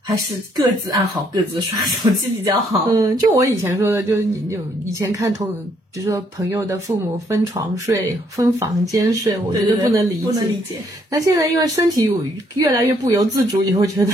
还是各自安好，各自刷手机比较好。嗯，就我以前说的，就是你有以前看同，比如说朋友的父母分床睡、分房间睡，我觉得不能理解。不能理解。那现在因为身体有越来越不由自主，以后觉得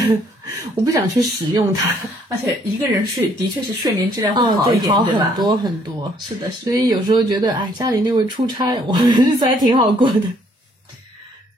我不想去使用它。而且一个人睡的确是睡眠质量会好一点，好很？多很多。是的，是所以有时候觉得，哎，家里那位出差，我 日子还挺好过的。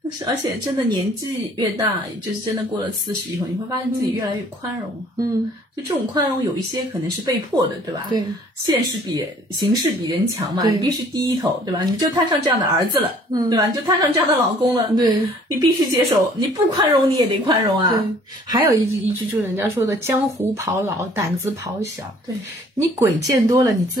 的，是，而且真的年纪越大，就是真的过了四十以后，你会发现自己越来越宽容。嗯，就这种宽容，有一些可能是被迫的，对吧？对，现实比形势比人强嘛，你必须低一头，对吧？你就摊上这样的儿子了，嗯对吧？你就摊上这样的老公了，对。你必须接受，你不宽容你也得宽容啊。对，还有一句一句就是人家说的“江湖跑老，胆子跑小”。对你鬼见多了，你自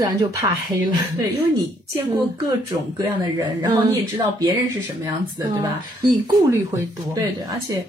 然就怕黑了，对，因为你 见过各种各样的人，然后你也知道别人是什么样子的，对吧？你顾虑会多。对对，而且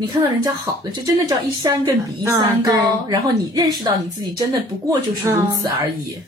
你看到人家好的，这真的叫一山更比一山嗯高，然后你认识到你自己真的不过就是如此而已。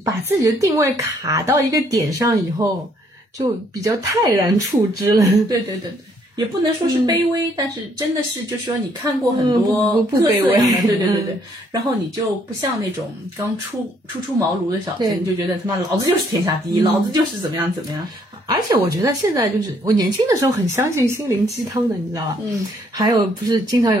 把自己的定位卡到一个点上以后，就比较泰然处之了。对对对对，也不能说是卑微，但是真的是就是说你看过很多嗯不卑微色的，对对对嗯。对，然后你就不像那种刚出初出茅庐的小子，你就觉得他妈老子就是天下第一，老子就是怎么样怎么样，而且我觉得现在就是我年轻的时候很相信心灵鸡汤的，你知道吧？嗯，还有不是经常有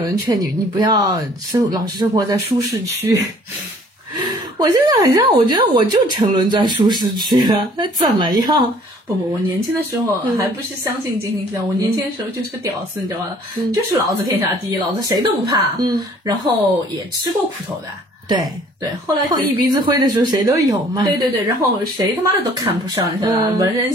人劝你，你不要生老是生活在舒适区。我现在很像，我觉得我就沉沦在舒适区了，那怎么样？不不，我年轻的时候嗯还不是相信金星这样，我年轻的时候就是个屌丝，你知道吧？就是老子天下第一，老子谁都不怕，嗯，然后也吃过苦头的，对，对，后来碰一鼻子灰的时候谁都有嘛。对对对，然后谁他妈的都看不上，是吧？嗯文人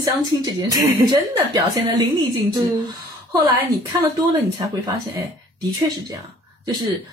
相亲这件事情真的表现的淋漓尽致。嗯后来你看了多了，你才会发现，哎，的确是这样，就是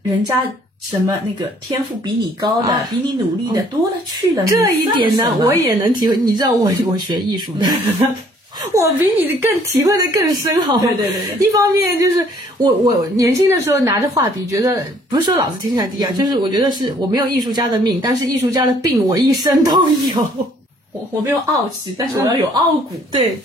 人家什么那个天赋比你高的、比你努力的多了去了。啊这一点呢，我也也能体会。你知道我我学艺术的，我比你的更体会的更深，好吗？对对对对一方面就是我我年轻的时候拿着画笔，觉得不是说老子天下第一啊，就是我觉得是我没有艺术家的命，但是艺术家的病我一生都有。我我没有傲气，但是我要有傲骨。对，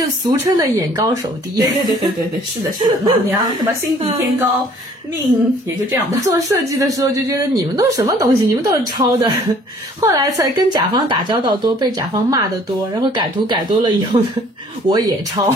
就俗称的眼高手低。对对对对对对，是的，是的，老娘什么心比天高，命也就这样吧。做设计的时候就觉得你们都是什么东西，你们都是抄的。后来才跟甲方打交道多，被甲方骂的多，然后改图改多了以后呢，我也抄。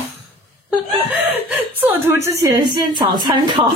做图之前先找参考，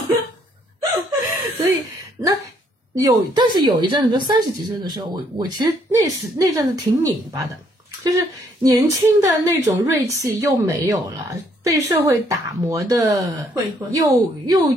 所以那有，但是有一阵子，就三十几岁的时候，我我其实那时那阵子挺拧巴的，就是年轻的那种锐气又没有了，被社会打磨的会会。又又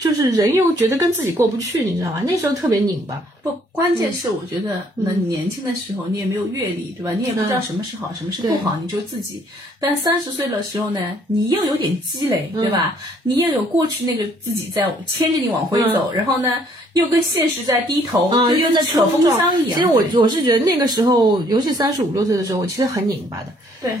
就是人又觉得跟自己过不去，你知道吧？那时候特别拧巴。不，关键是我觉得，那你年轻的时候你也没有阅历，对吧？你也不知道什么是好，什么是不好，你就自己。但三十岁的时候呢，你又有点积累，对吧？你又有过去那个自己在牵着你往回走，然后呢，又跟现实在低头，又在扯风箱一样。其实我我是觉得那个时候，尤其三十五六岁的时候，我其实很拧巴的。对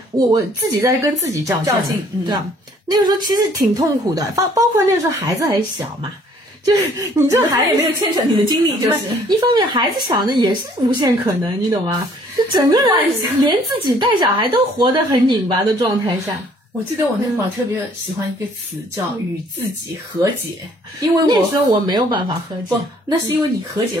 我我自己在跟自己较较劲嗯对吧？那个时候其实挺痛苦的，包包括那个时候孩子还小嘛，就是你这还孩子也没有牵扯你的精力，就是。一方面孩子小呢，也是无限可能，你懂吗？就整个人连自己带小孩都活得很拧巴的状态下，我记得我那会儿特别喜欢一个词叫与自己和解，因为我那时候我没有办法和解不，那是因为你和解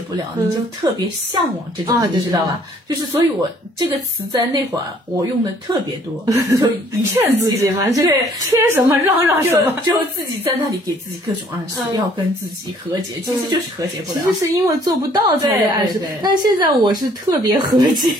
不了，你就特别向往这种，你知道吧？就是所以，我这个词在那会儿我用的特别多，就以劝自己嘛，就对。缺什么让让什么。就就自己在那里给自己各种暗示，要跟自己和解，其实就是和解不了其实。是因为做不到才被暗示对对对，但现在我是特别和解。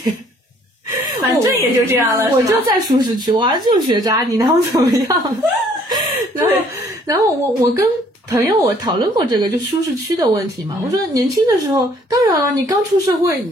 反正也就这样了，我就在舒适区，我儿子就是学渣，你拿我怎么样？然后，然后我我跟朋友我讨论过这个就舒适区的问题嘛。我说年轻的时候，当然了，你刚出社会，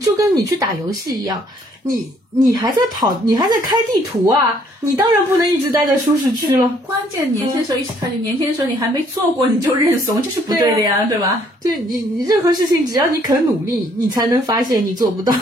就跟你去打游戏一样，你你还在跑，你还在开地图啊，你当然不能一直待在舒适区了。关键年轻的时候一起看见，年轻的时候你还没做过你就认怂，这是不对的呀，对吧？对你，你任何事情只要你肯努力，你才能发现你做不到。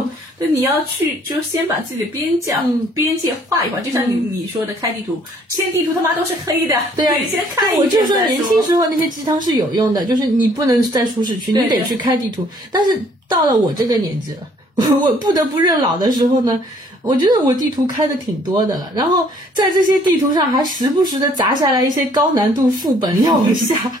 对，你要去就先把自己的边界、嗯边界画一画，就像你、你说的开地图，签地图他妈都是黑的，对啊，你先看一我就说年轻时候那些鸡汤是有用的，就是你不能在舒适区，你得去开地图。但是到了我这个年纪了，我不得不认老的时候呢，我觉得我地图开的挺多的了，然后在这些地图上还时不时的砸下来一些高难度副本让我下。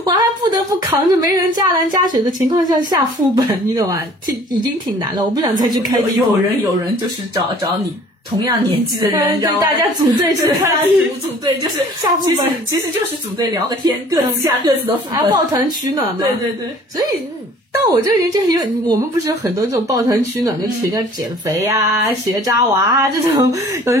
我还不得不扛着没人加蓝加血的情况下下副本，你懂吗？挺已经挺难了，我不想再去开地图。有有人有人就是找找你同样年纪的人，对然后大家组队去对大家开地组组队，就是下副本实其实就是组队聊个天，各自下各自的副啊，本。抱团取暖嘛。对对对，所以到我这个年纪，有我们不是有很多这种抱团取暖的群，叫减肥啊、学渣娃啊这种，有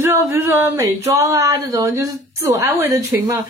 时候比如说美妆啊这种，就是自我安慰的群嘛。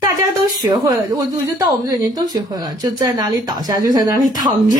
大家都学会了，我我觉得到我们这个年纪都学会了，就在哪里倒下就在哪里躺着。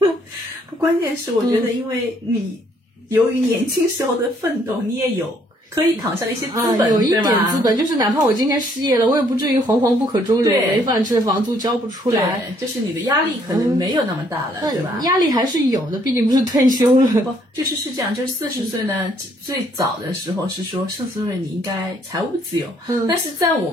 关键是我嗯觉得，因为你由于年轻时候的奋斗，你也有可以躺下的一些资啊，本，有一点资本，就是哪怕我今天失业了，我也不至于惶惶不可终日，对没饭吃，房租交不出来，对，就是你的压力可能没有那么大了，对吧？压力还是有的，毕竟不是退休了。不，就是是这样，就是四十岁呢，最早的时候是说四十岁你应该财务自由，但是在我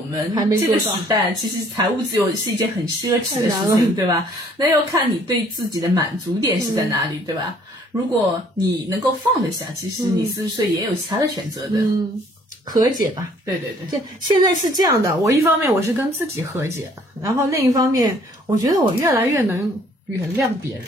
们这个时代，其实财务自由是一件很奢侈的事情，对吧？那要看你对自己的满足点是在哪里，对吧？如果你能够放得下，其实你四十岁也有其他的选择的。嗯，和解吧。对对对，现现在是这样的，我一方面我是跟自己和解，然后另一方面，我觉得我越来越能原谅别人。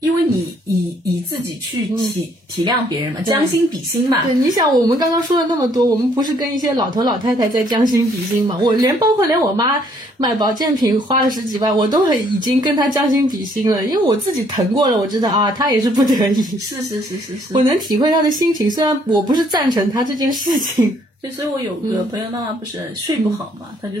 因为你以以自己去体、体谅别人嘛，将心比心嘛。对，你想我们刚刚说了那么多，我们不是跟一些老头老太太在将心比心嘛？我连包括连我妈买保健品花了十几万，我都很已经跟她将心比心了，因为我自己疼过了，我知道啊，她也是不得已。是是是是是，我能体会她的心情，虽然我不是赞成她这件事情。就所以，我有个朋友妈妈不是睡不好嘛，她就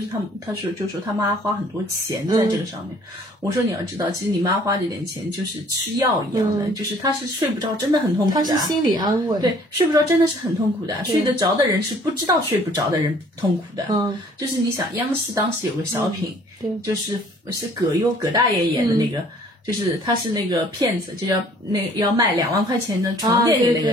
是她，她说就说她妈花很多钱在这个上面。我说你要知道，其实你妈花这点钱就是吃药一样的，就是她是睡不着，真的很痛苦的。她是心理安慰。对，睡不着真的是很痛苦的。睡得着的人是不知道睡不着的人痛苦的。嗯，就是你想，央视当时有个小品，对，就是是葛优葛大爷演的那个，就是他是那个骗子，就要那要卖两万块钱的床垫给那个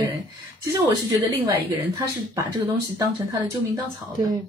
人。其实我是觉得另外一个人，他是把这个东西当成他的救命稻草的，对，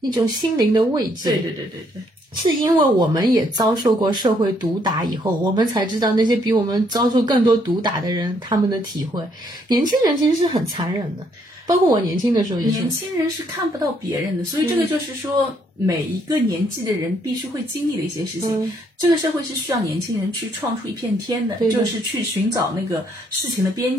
一种心灵的慰藉。对对对对对，是因为我们也遭受过社会毒打以后，我们才知道那些比我们遭受更多毒打的人他们的体会。年轻人其实是很残忍的。包括我年轻的时候也是。年轻人是看不到别人的，所以这个就是说，每一个年纪的人必须会经历的一些事情。这个社会是需要年轻人去创出一片天的，就是去寻找那个事情的边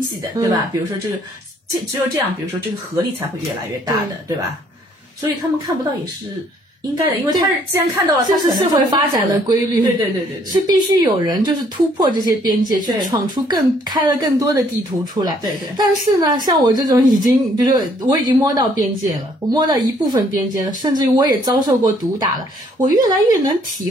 际的，对吧？比如说这个，这只有这样，比如说这个合力才会越来越大的，对吧？所以他们看不到也是。应该的，因为他是既然看到了，这是社会发展的规律。对对对对对，是必须有人就是突破这些边界，去闯出更开了更多的地图出来。对对。但是呢，像我这种已经，比如说我已经摸到边界了，我摸到一部分边界了，甚至于我也遭受过毒打了，我越来越能体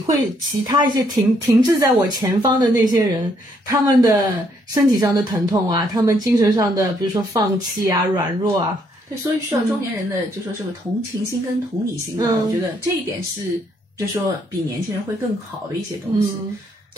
会其他一些停停滞在我前方的那些人，他们的身体上的疼痛啊，他们精神上的，比如说放弃啊、软弱啊。对，所以需要中年人的，就说这个同情心跟同理心嘛。我觉得这一点是，就说比年轻人会更好的一些东西，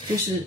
就是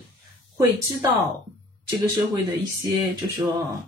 会知道这个社会的一些，就说，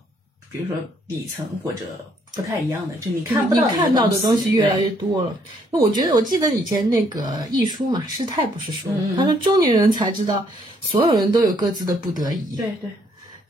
比如说底层或者不太一样的，就你看不到看到的东西越来越多了。那我觉得，我记得以前那个易书嘛，师太不是说，他说中年人才知道，所有人都有各自的不得已。对对。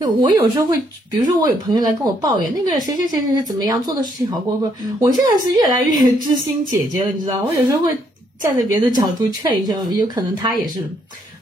我有时候会，比如说我有朋友来跟我抱怨，那个谁谁谁谁谁怎么样，做的事情好过分。我现在是越来越 知心姐姐了，你知道吗？我有时候会站在别的角度劝一劝，有可能他也是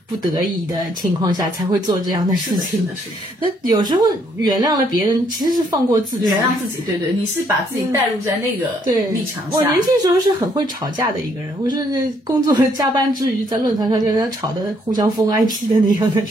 不得已的情况下才会做这样的事情的。是的，那有时候原谅了别人，其实是放过自己。原谅自己，对对，你是把自己带入在那个立场下。我年轻时候是很会吵架的一个人，我是工作 加班之余在论坛上跟人家吵的互相封 IP 的那样的人。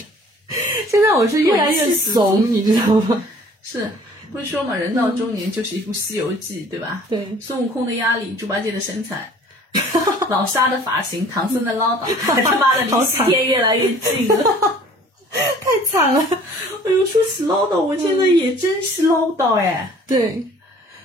现在我是越来越怂，你知道吗？是，不是说嘛，人到中年就是一部《西游记》，对吧？对。孙悟空的压力，猪八戒的身材，老沙的发型，唐僧的唠叨，他妈的离西天越来越近了，太惨了。哎呦，说起唠叨，我现在也真是唠叨哎。对，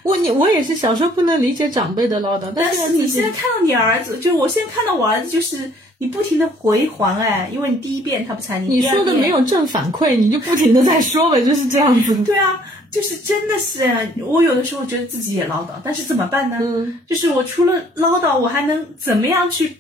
我你我也是小时候不能理解长辈的唠叨，但是你现在看到你儿子，就我现在看到我儿子就是。你不停的回环哎，因为你第一遍他不睬你，你说的没有正反馈，你就不停的在说呗，就是这样子。对啊，就是真的是，我有的时候觉得自己也唠叨，但是怎么办呢？嗯，就是我除了唠叨，我还能怎么样去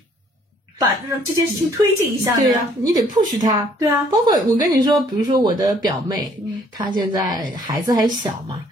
把这这件事情推进一下呢？对啊，你得 push 他。对啊，包括我跟你说，比如说我的表妹，她现在孩子还小嘛，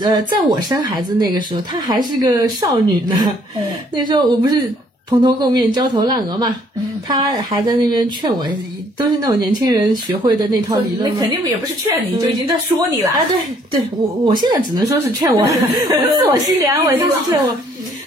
呃，在我生孩子那个时候，她还是个少女呢。嗯，那时候我不是。蓬头垢面、焦头烂额嘛，他还在那边劝我，都是那种年轻人学会的那套理论。那肯定也不是劝你，就已经在说你了。啊，对对，我我现在只能说是劝我，我自我心理安慰，他是劝我。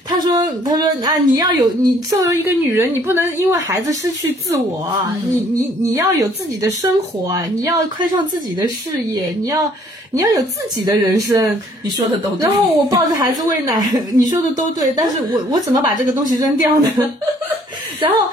他说：“他说啊，你要有你作为一个女人，你不能因为孩子失去自我，你你你要有自己的生活，你要开创自己的事业，你要你要有自己的人生。你说的都对。然后我抱着孩子喂奶，你说的都对，但是我我怎么把这个东西扔掉呢？然后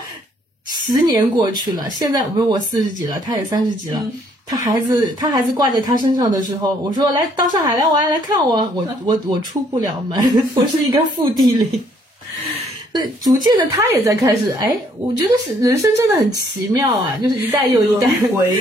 十年过去了，现在不是我四十几了，他也三十几了。”他孩子，他孩子挂在他身上的时候，我说来到上海来玩来看我，我我我出不了门，我是一个负地灵。对，逐渐的他也在开始，哎，我觉得是人生真的很奇妙啊，就是一代又一代，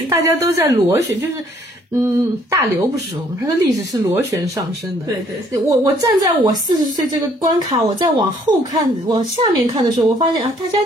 大家都在螺旋，就是嗯，大刘不是说吗？他的历史是螺旋上升的。对对，我我站在我四十岁这个关卡，我再往后看，往下面看的时候，我发现啊，大家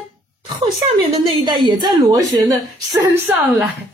后下面的那一代也在螺旋的升上来。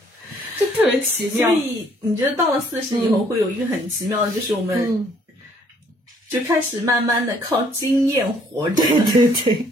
就特别奇妙，所以你觉得到了四十以后会有一个很奇妙的，就是我们就开始慢慢的靠经验活着，对对对，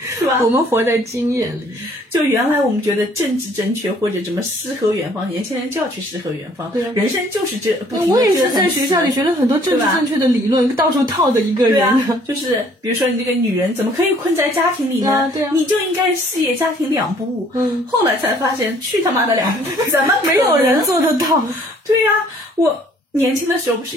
是吧？我们活在经验里。就原来我们觉得政治正确或者怎么诗和远方，年轻人就要去诗和远方。对啊人生就是这。不我也是在学校里学了很多政治正确的理论，到处套的一个人。对啊，就是比如说你这个女人怎么可以困在家庭里呢？啊对啊你就应该事业家庭两不误。嗯后来才发现，去他妈的两不误，怎么没有人做得到。对呀、我年轻的时候不是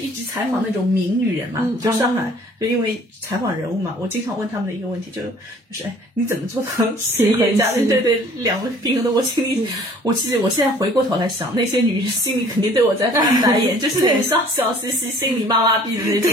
一直采访那种名女人嘛，嗯就上海，就因为采访人物嘛，我经常问他们的一个问题，就就是哎，你怎么做到事业家庭？平衡性对对，两位平衡的。我心里，我其实我现在回过头来想，那些女人心里肯定对我在翻白眼，就是脸上笑嘻嘻，心里妈妈逼的那种，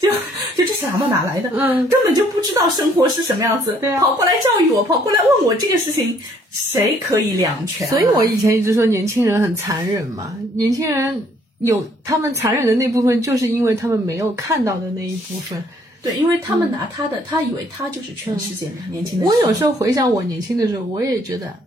就就这想法哪来的？嗯。根本就不知道生活是什么样子，对啊。跑过来教育我，跑过来问我这个事情，谁可以两全啊、所以我以前一直说年轻人很残忍嘛，年轻人有他们残忍的那部分，就是因为他们没有看到的那一部分。对，因为他们拿他的，他以为他就是全世界嘛，年轻的我有时候回想我年轻的时候，我也觉得。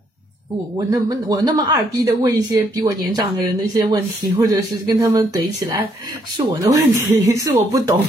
我我那么我那么二逼的问一些比我年长的人的一些问题，或者是跟他们怼起来，是我的问题，是我不懂。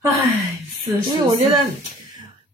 唉，是是，因为我觉得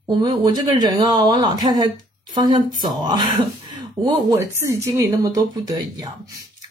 我们我这个人啊，往老太太方向走啊，我我自己经历那么多不得已啊，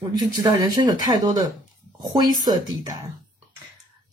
我就知道人生有太多的灰色地带。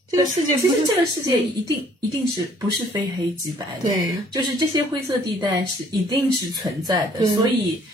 这个世界其实这个世界一定一定是不是非黑即白的，，对。就是这些灰色地带是一定是存在的，所以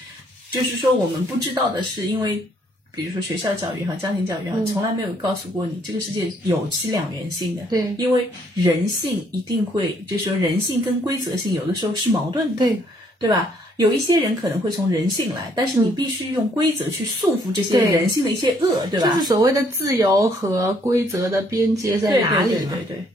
就是说我们不知道的是，因为比如说学校教育和、家庭教育哈，从来没有告诉过你这个世界有其两元性的，对。因为人性一定会，就是说人性跟规则性有的时候是矛盾的，对对吧？有一些人可能会从人性来，但是你必须用规则去束缚这些人性的一些恶，对吧？就是所谓的自由和规则的边界在哪里嘛？对对对对，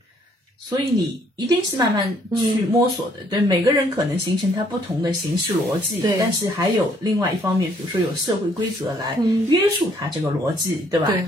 所以你一定是慢慢去摸索的。对，每个人可能形成他不同的形式逻辑，对但是还有另外一方面，比如说有社会规则来约束他这个逻辑，对吧？对。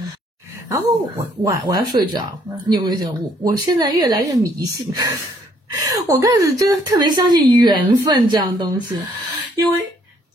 然后我我我要说一句啊，你有没有觉得我我现在越来越迷信？我开始真的特别相信缘分这样东西。因为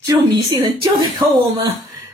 只有迷信能救得了我们。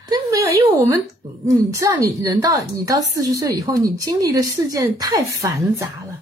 但没有，因为我们你知道，你人到你到四十岁以后，你经历的事件太繁杂了，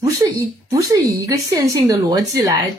不是以不是以一个线性的逻辑来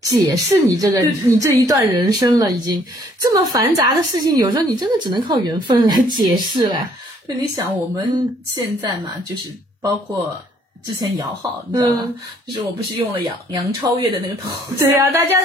解释你这个你这一段人生了，已经这么繁杂的事情，有时候你真的只能靠缘分来解释了。对，你想我们现在嘛，就是包括之前摇号，你知道吗？就是我不是用了杨杨超越的那个头像，对呀、大家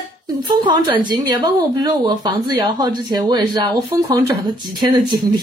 疯狂转锦鲤，包括我，比如说我房子摇号之前，我也是啊，我疯狂转了几天的锦鲤。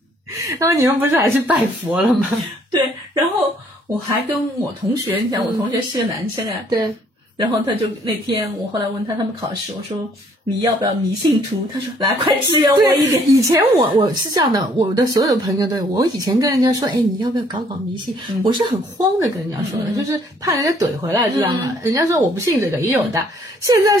那么你们不是还去拜佛了吗？对，然后我还跟我同学，你想我同学是个男生啊，对，然后他就那天我后来问他他们考试，我说你要不要迷信图？他说来快支援我一点。以前我我是这样的，我的所有的朋友都，我以前跟人家说，哎，你要不要搞搞迷信？我是很慌的跟人家说的，就是怕人家怼回来，知道吗？人家说我不信这个，也有的。现在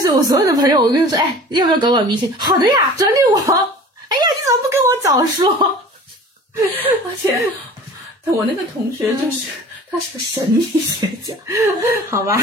是我所有的朋友，我跟他说，哎，要不要搞搞迷信？好的呀，转给我。哎呀，你怎么不跟我早说？而且我那个同学就是、他是个神秘学家，好吧。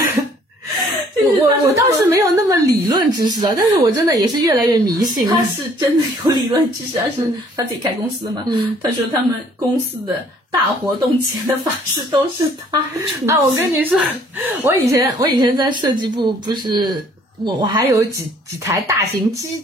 就是他是我我倒是没有那么理论知识啊，但是我真的也是越来越迷信。他是真的有理论知识，而是他自己开公司的嘛。他说他们公司的大活动前的法事都是他主啊，我跟你说，我以前我以前在设计部，不是我我还有几几台大型机。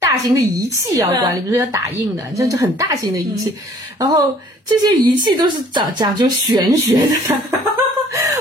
大型的仪器要管理，比如说要打印的，就是很大型的仪器，然后这些仪器都是讲讲究玄学的，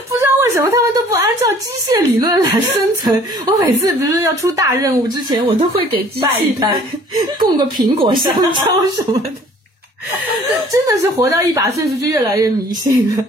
不知道为什么他们都不按照机械理论来生存。我每次比如说要出大任务之前，我都会给机器 供个苹果、香蕉什么的。真的是活到一把岁数就越来越迷信了。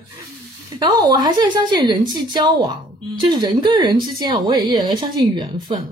然后我还是相信人际交往，就是人跟人之间啊，我也越来越相信缘分了。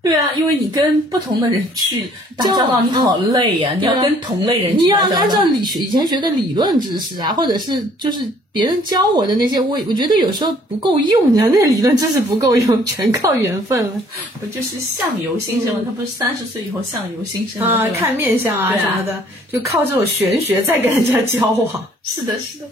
对啊，因为你跟不同的人去打交道，你好累呀、啊！你要跟同类人，你要按照理学以前学的理论知识啊，或者是就是别人教我的那些，我我觉得有时候不够用，你知道那理论知识不够用，全靠缘分了。不就是相由心生吗？他不是三十岁以后相由心生啊，看面相啊什么的，就靠这种玄学在跟人家交往。是的，是的。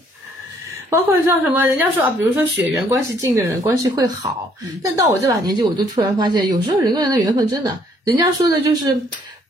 包括像什么，人家说啊，比如说血缘关系近的人关系会好，嗯、但到我这把年纪，我就突然发现，有时候人跟人的缘分真的，人家说的就是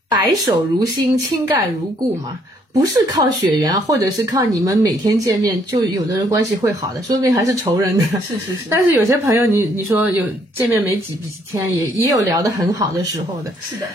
白首如新，亲盖如故嘛，不是靠血缘，或者是靠你们每天见面，就有的人关系会好的，说不定还是仇人的。是是是，但是有些朋友，你你说有见面没几几天，也也有聊得很好的时候的。是的，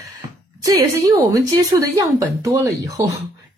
这也是因为我们接触的样本多了以后，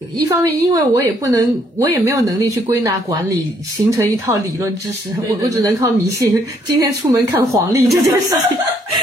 一方面因为我也不能，我也没有能力去归纳管理，形成一套理论知识，对对我我只能靠迷信。今天出门看黄历这件事情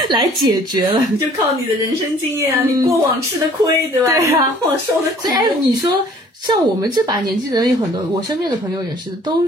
来解决了。就靠你的人生经验啊，你过往吃的亏，对吧？对啊过往受的苦所以，。哎，你说像我们这把年纪的人有很多，我身边的朋友也是，都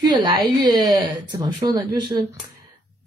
越来越怎么说呢？就是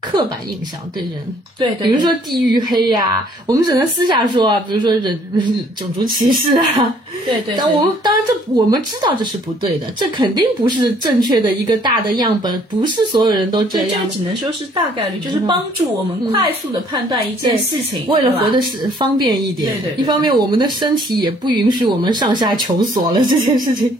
刻板印象对人，对对，比如说地域黑呀、我们只能私下说啊，比如说人 种族歧视啊。对对，但我们当然这我们知道这是不对的，这肯定不是正确的一个大的样本，不是所有人都这样个。只能说是大概率，就是帮助我们快速的判断一件事情，为了活的是方便一点，对对对一方面我们的身体也不允许我们上下求索了这件事情。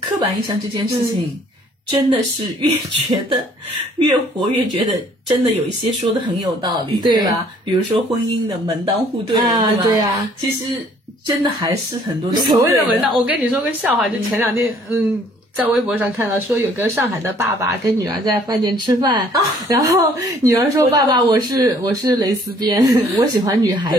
刻板印象这件事情，真的是越觉得越活越觉得真的有一些说的很有道理，对对吧？比如说婚姻的门当户对，啊对吧？对啊其实真的还是很多 所谓的门当，我跟你说个笑话，就前两天，嗯。在微博上看到说有个上海的爸爸跟女儿在饭店吃饭，然后女儿说：“爸爸，我是我是蕾丝边，我喜欢女孩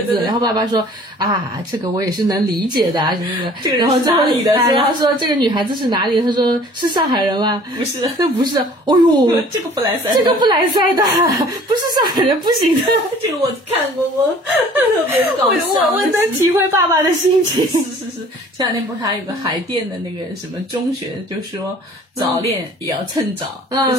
子。然后爸爸说：“啊，这个我也是能理解的啊，什么什么。”这个然后最后哪里的然后说这个女孩子是哪里的？他说是上海人吗？不是，那不是。哦呦，这个不来塞，这个不来塞的，不是上海人不行的。这个我看过，我特别搞我笑。我我能体会爸爸的心情。是是是，前两天不是还有个海淀的那个什么中学，就说早恋也要趁早，嗯就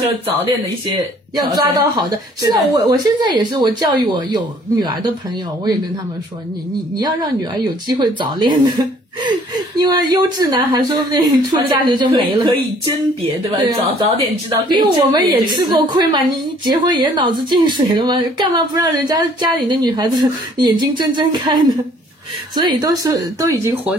说早恋的一些要抓到好的。是啊，我我现在也是，我教育我有女儿的朋友，我也跟他们说，你你你要让女儿有机会早恋的，因为优质男孩说不定出了大学就没了可。以甄别，对吧？对啊早早点知道，因为我们也吃过亏嘛，你你结婚也脑子进水了嘛，干嘛不让人家家里的女孩子眼睛睁睁开呢？所以都是都已经活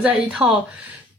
在一套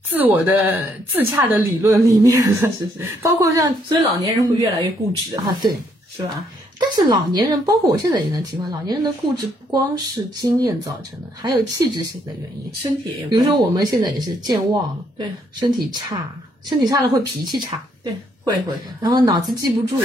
自我的自洽的理论里面了，是是，包括像所以老年人会越来越固执，啊对，是吧？但是老年人，包括我现在也能体会，老年人的固执不光是经验造成的，还有气质性的原因。身体也有，比如说我们现在也是健忘，对。身体差，身体差了会脾气差，对，会会会，然后脑子记不住，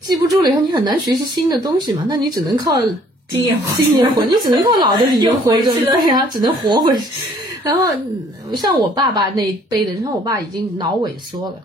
记不住了以后你很难学习新的东西嘛，那你只能靠经验活。经验活，你只能靠老的理由活着，对呀、只能活回去。然后嗯像我爸爸那一辈的，你看我爸已经脑萎缩了，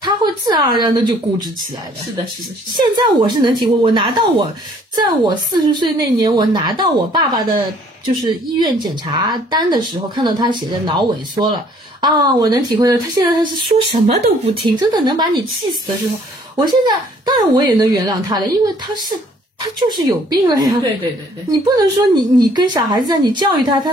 他会自然而然的就固执起来的。是的，是的，是的，现在我是能体会，我拿到我在我四十岁那年，我拿到我爸爸的就是医院检查单的时候，看到他写的脑萎缩了啊，我能体会到他现在他是说什么都不听，真的能把你气死的时候，我现在当然我也能原谅他了，因为他是他就是有病了呀。对对对对，你不能说你你跟小孩子在你教育他，他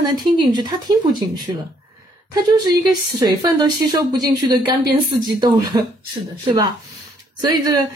能听进去，他听不进去了，他就是一个水分都吸收不进去的干煸四季豆了。是的，是吧？所以这个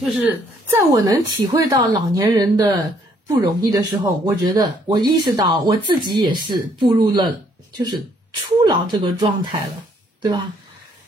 就是在我能体会到老年人的不容易的时候，我觉得我意识到我自己也是步入了就是初老这个状态了，对吧？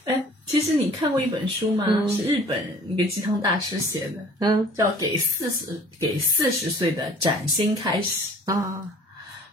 哎，其实你看过一本书吗？是日本一个鸡汤大师写的，嗯叫《给四十给四十岁的崭新开始》。啊，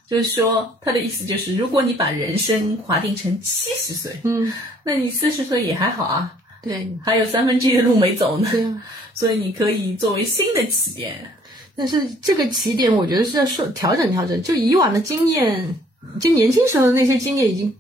就是说，他的意思就是，如果你把人生划定成七十岁，嗯，那你四十岁也还好啊，对还有三分之一的路没走呢。对啊。所以你可以作为新的起点，但是这个起点，我觉得是要说调整调整。就以往的经验，就年轻时候的那些经验，已经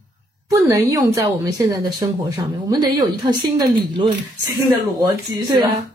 不能用在我们现在的生活上面。我们得有一套新的理论。新的逻辑是吧？啊，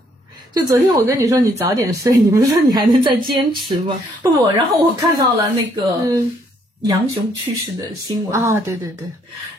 就昨天我跟你说你早点睡，你不是说你还能再坚持吗？不不，然后我看到了那个嗯杨雄去世的新闻。啊，对对对，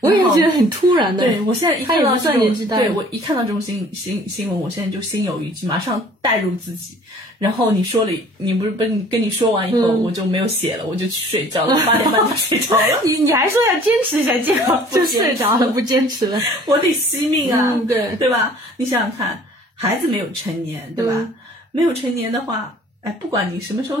我也觉得很突然的。对，我现在一看到这种对我一看到这种新新新闻，我现在就心有余悸，马上代入自己。然后你说了，你不是跟你跟你说完以后，嗯我就没有写了，我就去睡觉了，八点半就睡着了。你 你还说要坚持一下，结果 就睡着了，不坚持了。我得惜命啊，嗯对对吧？你想想看，孩子没有成年，对吧？嗯没有成年的话，哎，不管你什么时候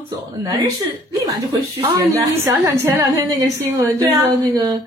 走了，男人是立马就会续啊，你弦的。你想想前两天那个新闻，就说那个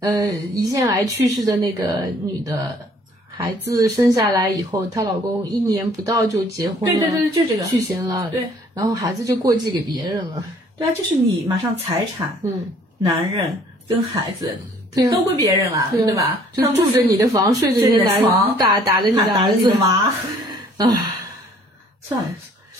呃胰腺癌去世的那个女的，孩子生下来以后，她老公一年不到就结婚了，对对对，就这个。续弦了，对，然后孩子就过继给别人了，对啊，就是你马上财产、嗯，男人跟孩子对啊都归别人了，对啊对吧？就住着你的房，睡着你的床，打打着你的儿子妈，啊。算了，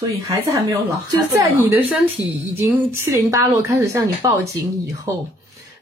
所以孩子还没有老，就在你的身体已经七零八落，开始向你报警以后，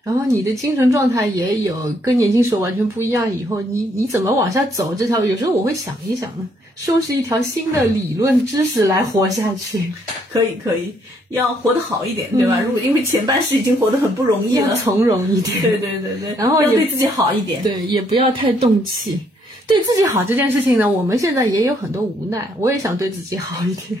然后你的精神状态也有跟年轻时候完全不一样以后，你你怎么往下走这条路？有时候我会想一想呢，收拾一条新的理论知识来活下去，可以可以，要活得好一点，对吧？如果因为前半世已经活得很不容易了，要从容一点。对对对对，然后也要对自己好一点。对，也不要太动气。对自己好这件事情呢，我们现在也有很多无奈。我也想对自己好一点，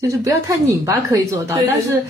就是不要太拧巴，可以做到。对对但是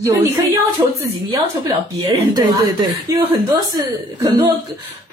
有你可以要求自己，你要求不了别人，吧对对对，因为很多是很多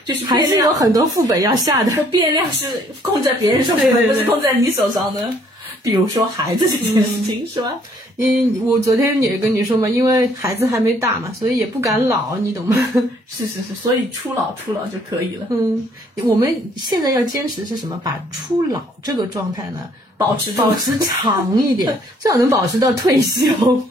就是还是有很多副本要下的。变量是控在别人手上，对对对不是控在你手上的。比如说孩子这件事情，是吧？因我昨天也跟你说嘛，因为孩子还没大嘛，所以也不敢老，你懂吗？是是是，所以初老初老就可以了，嗯，我们现在要坚持是什么？把初老这个状态呢，保持保持长一点，最好能保持到退休。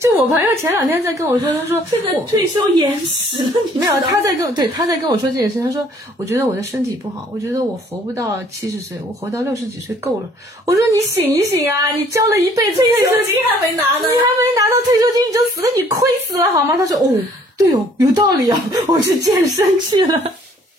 就我朋友前两天在跟我说，他说现在我退休延迟了，没有，他在跟我对他在跟我说这件事。他说：“我觉得我的身体不好，我觉得我活不到七十岁，我活到六十几岁够了。”我说：“你醒一醒啊！你交了一辈子退休金，退休金还没拿呢你还。没拿到退休金你就死了，你亏死了好吗？”他说：“哦，对哦，有道理啊，我去健身去了。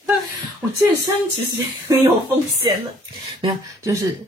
我健身其实也很有风险的，”没有，就是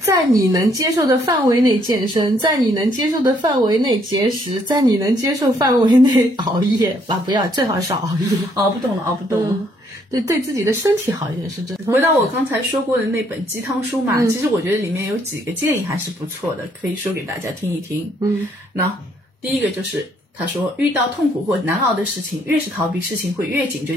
在你能接受的范围内健身，在你能接受的范围内节食，在你能接受范围内熬夜吧，不要，最好少熬夜。熬 不动了，熬不动了。嗯，对，对自己的身体好一点是真的。回到我刚才说过的那本鸡汤书嘛，其实我觉得里面有几个建议还是不错的，可以说给大家听一听。嗯，那第一个就是他说，遇到痛苦或难熬的事情，越是逃避，事情会越紧追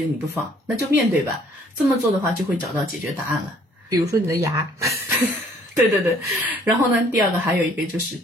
着你不放，那就面对吧。这么做的话，就会找到解决答案了。比如说你的牙，对对对，然后呢，第二个还有一个就是。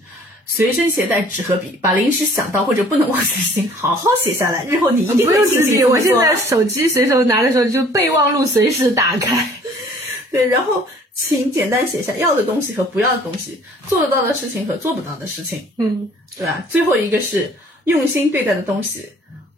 随身携带纸和笔，把临时想到或者不能忘记的事情好好写下来，日后你一定不用纸笔，会清醒地做我现在手机随手拿的时候就备忘录随时打开。对，然后请简单写下要的东西和不要的东西，做得到的事情和做不到的事情，嗯，对吧？最后一个是用心对待的东西，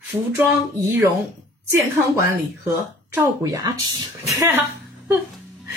服装、仪容、健康管理和照顾牙齿。对啊，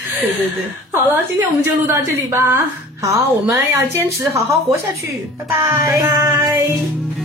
对对对。好了，今天我们就录到这里吧，好，我们要坚持好好活下去，拜拜拜拜。